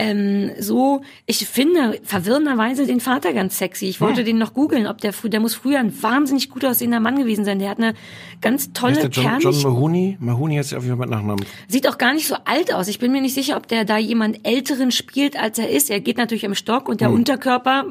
Ähm, so, ich finde verwirrenderweise den Vater ganz sexy. Ich wollte den noch googeln, ob der früh, der muss früher ein wahnsinnig gut aussehender Mann gewesen sein. Der hat eine ganz tolle, John, kernig, John Mahoney? Mahoney heißt ja auf jeden Fall mit Nachnamen. Sieht auch gar nicht so alt aus. Ich bin mir nicht sicher, ob der da jemand Älteren spielt, als er ist. Er geht natürlich im Stock und der Unterkörper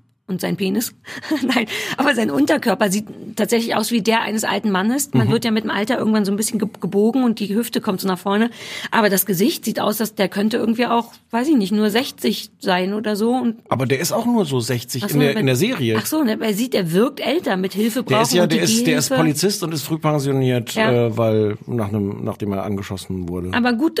und sein Penis. Nein, aber sein Unterkörper sieht tatsächlich aus wie der eines alten Mannes. Man wird ja mit dem Alter irgendwann so ein bisschen ge- gebogen und die Hüfte kommt so nach vorne. Aber das Gesicht sieht aus, dass der könnte irgendwie auch, weiß ich nicht, nur 60 sein oder so. Und Aber der ist auch nur so 60 Ach so, in, der, in der Serie. Ach so, ne, er sieht, er wirkt älter mit Hilfe brauchen der ist ja, der ist, der ist. Polizist und ist früh pensioniert, Ja. äh, weil nach einem, nachdem er angeschossen wurde. Aber gut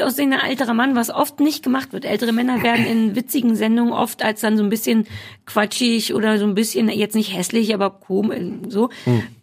aussehender älterer Mann, was oft nicht gemacht wird. Ältere Männer werden in witzigen Sendungen oft als dann so ein bisschen quatschig oder so ein bisschen, jetzt nicht hässlich, aber komisch, so.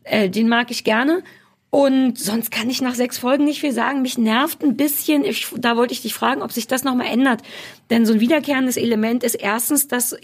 Äh, den mag ich gerne. Und sonst kann ich nach sechs Folgen nicht viel sagen. Mich nervt ein bisschen, ich, da wollte ich dich fragen, ob sich das nochmal ändert. Denn so ein wiederkehrendes Element ist erstens, dass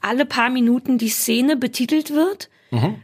alle paar Minuten die Szene betitelt wird.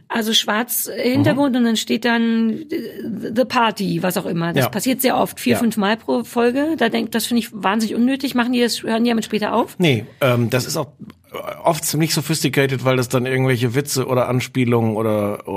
Also schwarz äh, Hintergrund und dann steht dann äh, The Party, was auch immer. Das Ja. passiert sehr oft, vier, Ja. fünf Mal pro Folge. Da denk, das finde ich wahnsinnig unnötig. Machen die das, hören die damit später auf? Nee, ähm, das ist auch äh, oft ziemlich sophisticated, weil das dann irgendwelche Witze oder Anspielungen oder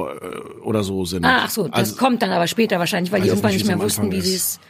oder so sind. Ah, ach so, das Also, kommt dann aber später wahrscheinlich, weil die irgendwann nicht, nicht mehr es wussten, wie Anfang sie es.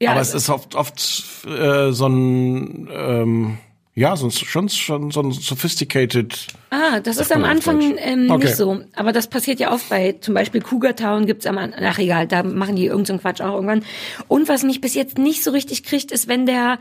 Ja, aber es ist oft oft äh, so ein ähm, ja, so schon schon so ein sophisticated. Ah, das ist am Anfang ähm, Okay. nicht so. Aber das passiert ja oft bei zum Beispiel Cougar Town gibt's am An- Ach egal, da machen die irgendeinen Quatsch auch irgendwann. Und was mich bis jetzt nicht so richtig kriegt, ist, wenn der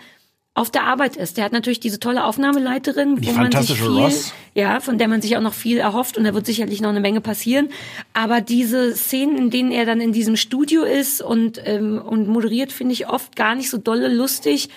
auf der Arbeit ist. Der hat natürlich diese tolle Aufnahmeleiterin, Die wo man sich viel, Ross. ja, von der man sich auch noch viel erhofft und da wird sicherlich noch eine Menge passieren. Aber diese Szenen, in denen er dann in diesem Studio ist und ähm, und moderiert, finde ich oft gar nicht so dolle lustig.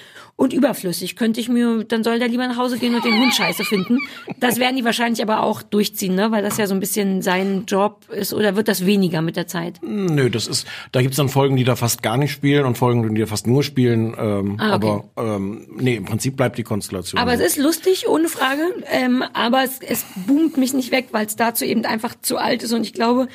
Und überflüssig. Könnte ich mir, dann soll der lieber nach Hause gehen und den Hund scheiße finden. Das werden die wahrscheinlich aber auch durchziehen, ne? weil das ja so ein bisschen sein Job ist. Oder wird das weniger mit der Zeit? Nö, das ist, da gibt's dann Folgen, die da fast gar nicht spielen und Folgen, die da fast nur spielen. Ähm, Ah, okay. Aber ähm, nee, im Prinzip bleibt die Konstellation. Aber es so. ist lustig, ohne Frage. Ähm, aber es, es boomt mich nicht weg, weil es dazu eben einfach zu alt ist. Und ich glaube,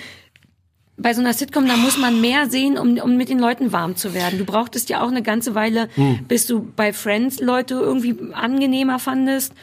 bei so einer Sitcom, da muss man mehr sehen, um, um mit den Leuten warm zu werden. Du brauchtest ja auch eine ganze Weile, Hm. bis du bei Friends Leute irgendwie angenehmer fandest.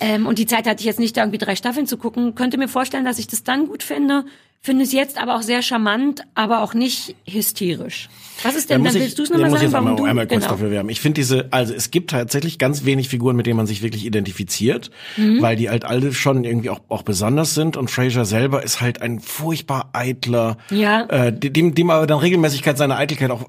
Ähm, und die Zeit hatte ich jetzt nicht, da irgendwie drei Staffeln zu gucken. Könnte mir vorstellen, dass ich das dann gut finde. Finde es jetzt aber auch sehr charmant, aber auch nicht hysterisch. Was ist Da denn, muss dann ich, willst du es da nochmal muss ich sagen, jetzt einmal, warum du? einmal kurz genau. dafür werben. Ich finde diese, also es gibt tatsächlich ganz wenig Figuren, mit denen man sich wirklich identifiziert, Mhm. weil die halt alle schon irgendwie auch, auch besonders sind und Fraser selber ist halt ein furchtbar eitler, Ja. äh, dem, dem aber dann Regelmäßigkeit seiner Eitelkeit auch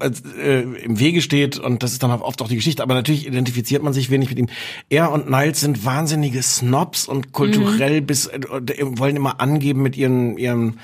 äh, im Wege steht und das ist dann oft auch die Geschichte, aber natürlich identifiziert man sich wenig mit ihm. Er und Niles sind wahnsinnige Snobs und kulturell Mhm. bis, äh, wollen immer angeben mit ihren, ihren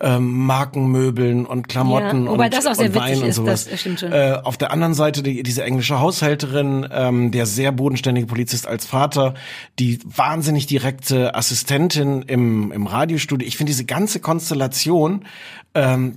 ähm, Markenmöbeln und Klamotten Ja, wobei und, das auch sehr und Wein und sowas. Äh, auf der anderen Seite die, diese englische Haushälterin, ähm, der sehr bodenständige Polizist als Vater, die wahnsinnig direkte Assistentin im, im Radiostudio. Ich finde diese ganze Konstellation ähm,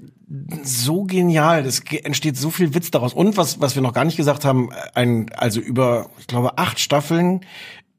so genial. Es entsteht so viel Witz daraus. Und was, was wir noch gar nicht gesagt haben, ein, also über, ich glaube, acht Staffeln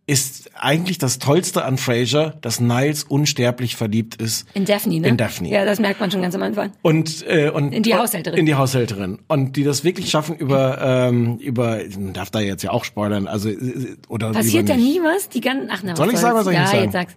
ist eigentlich das Tollste an Frasier, dass Niles unsterblich verliebt ist. In Daphne, ne? In Daphne. Ja, das merkt man schon ganz am Anfang. Und, äh, und In die Haushälterin. In die Haushälterin. Und die das wirklich schaffen über, ähm, über, man darf da jetzt ja auch spoilern, also äh, oder Passiert da nie was? Die ganzen, ach, na, Soll ich was sagen, was soll ich ja, nicht sagen? jetzt sag's.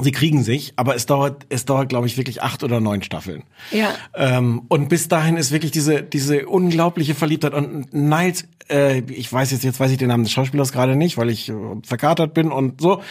Sie kriegen sich, aber es dauert, es dauert, glaube ich, wirklich acht oder neun Staffeln. Ja. Ähm, und bis dahin ist wirklich diese, diese unglaubliche Verliebtheit. Und Niles, äh, ich weiß jetzt, jetzt weiß ich den Namen des Schauspielers gerade nicht, weil ich äh, verkatert bin und so.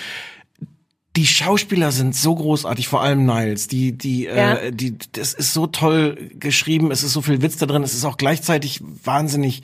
Die Schauspieler sind so großartig, vor allem Niles. Die, die, Ja. äh, die, das ist so toll geschrieben. Es ist so viel Witz da drin. Es ist auch gleichzeitig wahnsinnig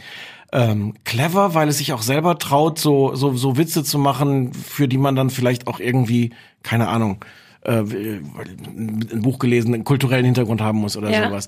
ähm, clever, weil es sich auch selber traut, so, so, so Witze zu machen, für die man dann vielleicht auch irgendwie, keine Ahnung, äh, ein Buch gelesen, einen kulturellen Hintergrund haben muss oder Ja. sowas.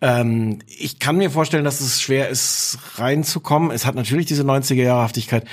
Ähm, ich kann mir vorstellen, dass es schwer ist, reinzukommen. Es hat natürlich diese 90er-Jahrhaftigkeit,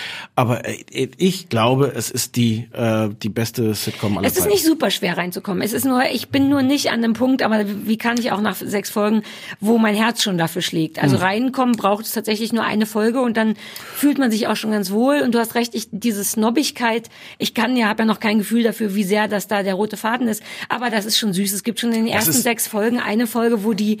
aber äh, ich glaube, es ist die, äh, die beste Sitcom aller Es ist Zeiten. nicht super schwer reinzukommen. Es ist nur, ich bin nur nicht an dem Punkt, aber wie kann ich auch nach sechs Folgen, wo mein Herz schon dafür schlägt. Also Hm. reinkommen braucht es tatsächlich nur eine Folge und dann fühlt man sich auch schon ganz wohl. Und du hast recht, ich, diese Snobbigkeit, ich kann ja, habe ja noch kein Gefühl dafür, wie sehr das da der rote Faden ist. Aber das ist schon süß. Es gibt schon in den ersten sechs Folgen eine Folge, wo die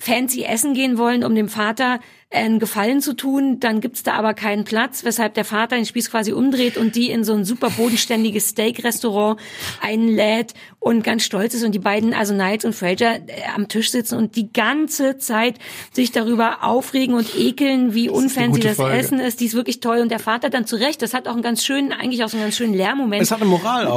fancy essen gehen wollen, um dem Vater einen Gefallen zu tun, dann gibt's da aber keinen Platz, weshalb der Vater den Spieß quasi umdreht und die in so ein super bodenständiges Steak-Restaurant einlädt und ganz stolz ist und die beiden, also Niles und Fraser, äh, am Tisch sitzen und die ganze Zeit sich darüber aufregen und ekeln, wie unfancy das Folge. Essen ist. Die ist wirklich toll und der Vater dann zurecht. Das hat auch einen ganz schönen, eigentlich auch so einen ganz schönen Lehrmoment. Es hat eine Moral auch.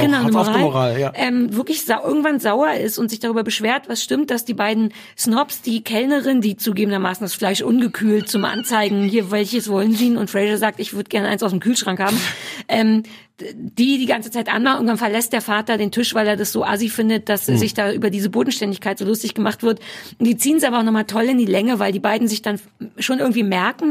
Genau, eine Moral. eine Moral, ja. Ähm, wirklich sa irgendwann sauer ist und sich darüber beschwert, was stimmt, dass die beiden Snobs, die Kellnerin, die zugegebenermaßen das Fleisch ungekühlt zum Anzeigen, hier, welches wollen Sie? Und Fraser sagt, ich würde gerne eins aus dem Kühlschrank haben. Ähm, die die ganze Zeit anmachen. Irgendwann verlässt der Vater den Tisch, weil er das so assi findet, dass Hm. sich da über diese Bodenständigkeit so lustig gemacht wird. Und die ziehen es aber auch nochmal toll in die Länge, weil die beiden sich dann schon irgendwie merken,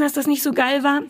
dass das nicht so geil war.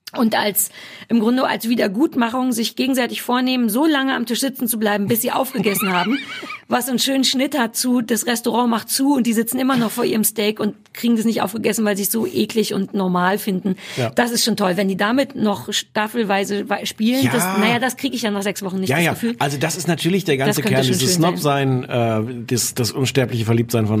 Und als, im Grunde als Wiedergutmachung sich gegenseitig vornehmen, so lange am Tisch sitzen zu bleiben, bis sie aufgegessen haben, was einen schönen Schnitt hat zu, das Restaurant macht zu und die sitzen immer noch vor ihrem Steak und kriegen das nicht aufgegessen, weil sie es so eklig und normal finden. Ja. Das ist schon toll. Wenn die damit noch staffelweise wei- spielen, Ja. das, naja, das kriege ich ja nach sechs Wochen nicht Ja, das ja. Gefühl. Also das ist natürlich der ganze Kern, dieses schön sein. Snob-Sein, äh, das, das unsterbliche Verliebtsein von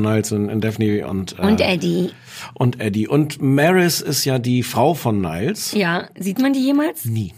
Niles in, in Daphne und, äh, Und Eddie. Und Eddie. Und Maris ist ja die Frau von Niles. Ja, sieht man die jemals? Nie.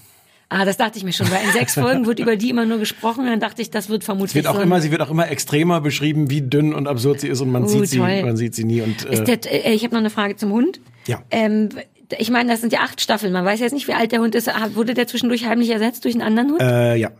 Ah, das dachte ich mir schon, weil in sechs Folgen wird über die immer nur gesprochen, dann dachte ich, das wird vermutlich Wird auch so immer, sie wird auch immer extremer beschrieben, wie dünn und absurd sie ist und man Oh, sieht sie, man sieht sie nie und äh, Ist der, äh, ich habe noch eine Frage zum Hund. Ja. Ähm, ich meine, das sind ja acht Staffeln. Man weiß jetzt nicht, wie alt der Hund ist. Wurde der zwischendurch heimlich ersetzt durch einen anderen Hund, äh, ja.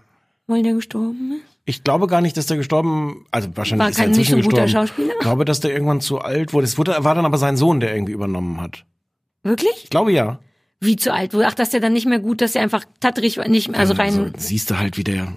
weil der gestorben ist? Ich glaube gar nicht, dass der gestorben, also wahrscheinlich War ist er kein nicht inzwischen so guter. Schauspieler? Ich glaube, dass der irgendwann zu alt wurde. Es wurde, war dann aber sein Sohn, der irgendwie übernommen hat. Wirklich? Ich glaube ja. Wie zu alt wurde? Ach, dass der dann nicht mehr gut, dass er einfach tatterig war, nicht mehr, also rein. Also, siehst du halt, wie der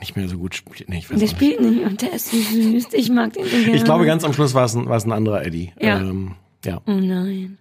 nicht mehr so gut spielt. Nee, ich weiß der nicht. spielt nicht und der ist so süß. Ich mag den so gerne. Ich glaube, ganz am Schluss war es ein, war es ein anderer Eddie. Ja. Ähm, ja. Oh nein.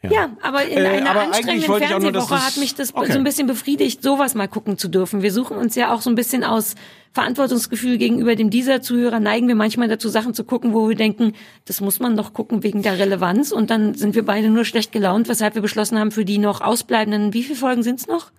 Ja, aber in Äh, einer aber anstrengenden nur, Fernsehwoche das- hat mich das Okay. so ein bisschen befriedigt, sowas mal gucken zu dürfen. Wir suchen uns ja auch so ein bisschen aus Verantwortungsgefühl gegenüber dem dieser Zuhörer neigen wir manchmal dazu, Sachen zu gucken, wo wir denken, das muss man noch gucken wegen der Relevanz und dann sind wir beide nur schlecht gelaunt, weshalb wir beschlossen haben, für die noch ausbleibenden, wie viele Folgen sind's noch?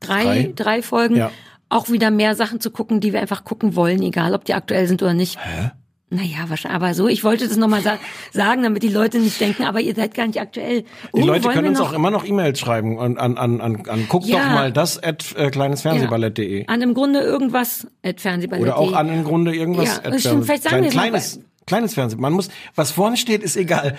Drei, Drei. drei, Folgen. Ja. Auch wieder mehr Sachen zu gucken, die wir einfach gucken wollen, egal ob die aktuell sind oder nicht. Hä? Naja, wahrscheinlich, aber so, ich wollte das nochmal sa sagen, damit die Leute nicht denken, aber ihr seid gar nicht aktuell. Die Oh, Leute wollen können uns auch immer noch E-Mails schreiben und an, an, an, an guck Ja. doch mal das at äh, kleinesfernsehballett.de. An im Grunde irgendwas at Fernsehballett. Oder auch an im Grunde irgendwas Ja, at stimmt, vielleicht sagen wir es mal kleines, kleines Fernsehen. Man muss, was vorne steht, ist egal.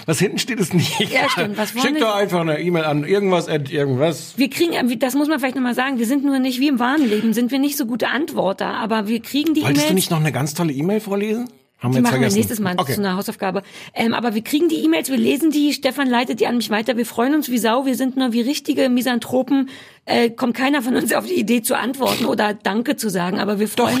Was hinten steht, ist nicht egal. Ja, stimmt, was vorne- Schick doch einfach eine E-Mail an irgendwas at irgendwas. Wir kriegen, äh, das muss man vielleicht nochmal sagen, wir sind nur nicht, wie im wahren Leben, sind wir nicht so gute Antworter, aber wir kriegen die Wolltest E-Mails. du nicht noch eine ganz tolle E-Mail vorlesen? Haben Die wir jetzt machen wir nächstes Mal Okay. zu einer Hausaufgabe. Ähm, aber wir kriegen die E-Mails, wir lesen die, Stefan leitet die an mich weiter, wir freuen uns wie Sau, wir sind nur wie richtige Misanthropen, äh, kommt keiner von uns auf die Idee zu antworten oder Danke zu sagen, aber wir freuen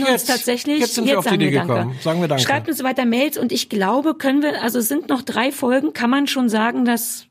uns jetzt. tatsächlich. Jetzt sind wir auf die Idee Danke. gekommen. Sagen wir Danke. Schreibt uns weiter Mails und ich glaube, können wir, also es sind noch drei Folgen, kann man schon sagen, dass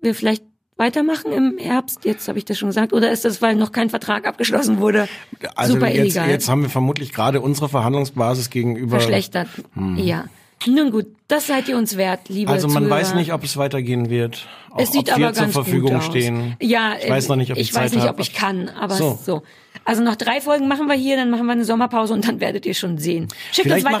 wir vielleicht weitermachen im Herbst, jetzt habe ich das schon gesagt, oder ist das, weil noch kein Vertrag abgeschlossen wurde, Also super jetzt, illegal? jetzt haben wir vermutlich gerade unsere Verhandlungsbasis gegenüber. verschlechtert. Ja. Nun gut, das seid ihr uns wert, liebe Also man Zuhörer. weiß nicht, ob es weitergehen wird. Auch, es sieht ob wir aber zur ganz Verfügung gut aus. stehen. Ja, ich weiß noch nicht, ob ich, ich weiß Zeit nicht, hab. ob ich kann, aber So. so. Also noch drei Folgen machen wir hier, dann machen wir eine Sommerpause und dann werdet ihr schon sehen. Schickt uns weiter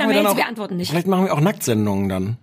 wir Mails, auch, wir antworten nicht. Vielleicht machen wir auch Nacktsendungen dann.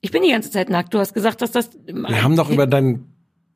Ich bin die ganze Zeit nackt. Du hast gesagt, dass das. Wir haben doch über dein,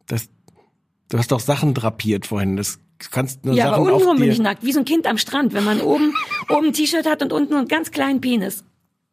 das, du hast doch Sachen drapiert vorhin. Das du kannst nur Ja, aber Sachen auf untenrum bin ich nackt, wie so ein Kind am Strand, wenn man oben oben ein T-Shirt hat und unten einen ganz kleinen Penis.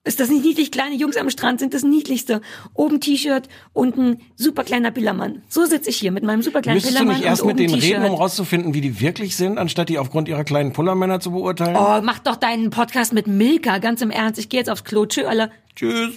Ist das nicht niedlich? Kleine Jungs am Strand sind das niedlichste. Oben T-Shirt, unten super kleiner Pillermann. So sitze ich hier mit meinem super kleinen Müsstest du Pillermann nicht erst mit denen reden, um rauszufinden, wie die wirklich sind, anstatt die aufgrund ihrer kleinen Pullermänner zu beurteilen? Oh, mach doch deinen Podcast mit Milka, ganz im Ernst. Ich gehe jetzt aufs Klo. Tschö, alle. Tschüss.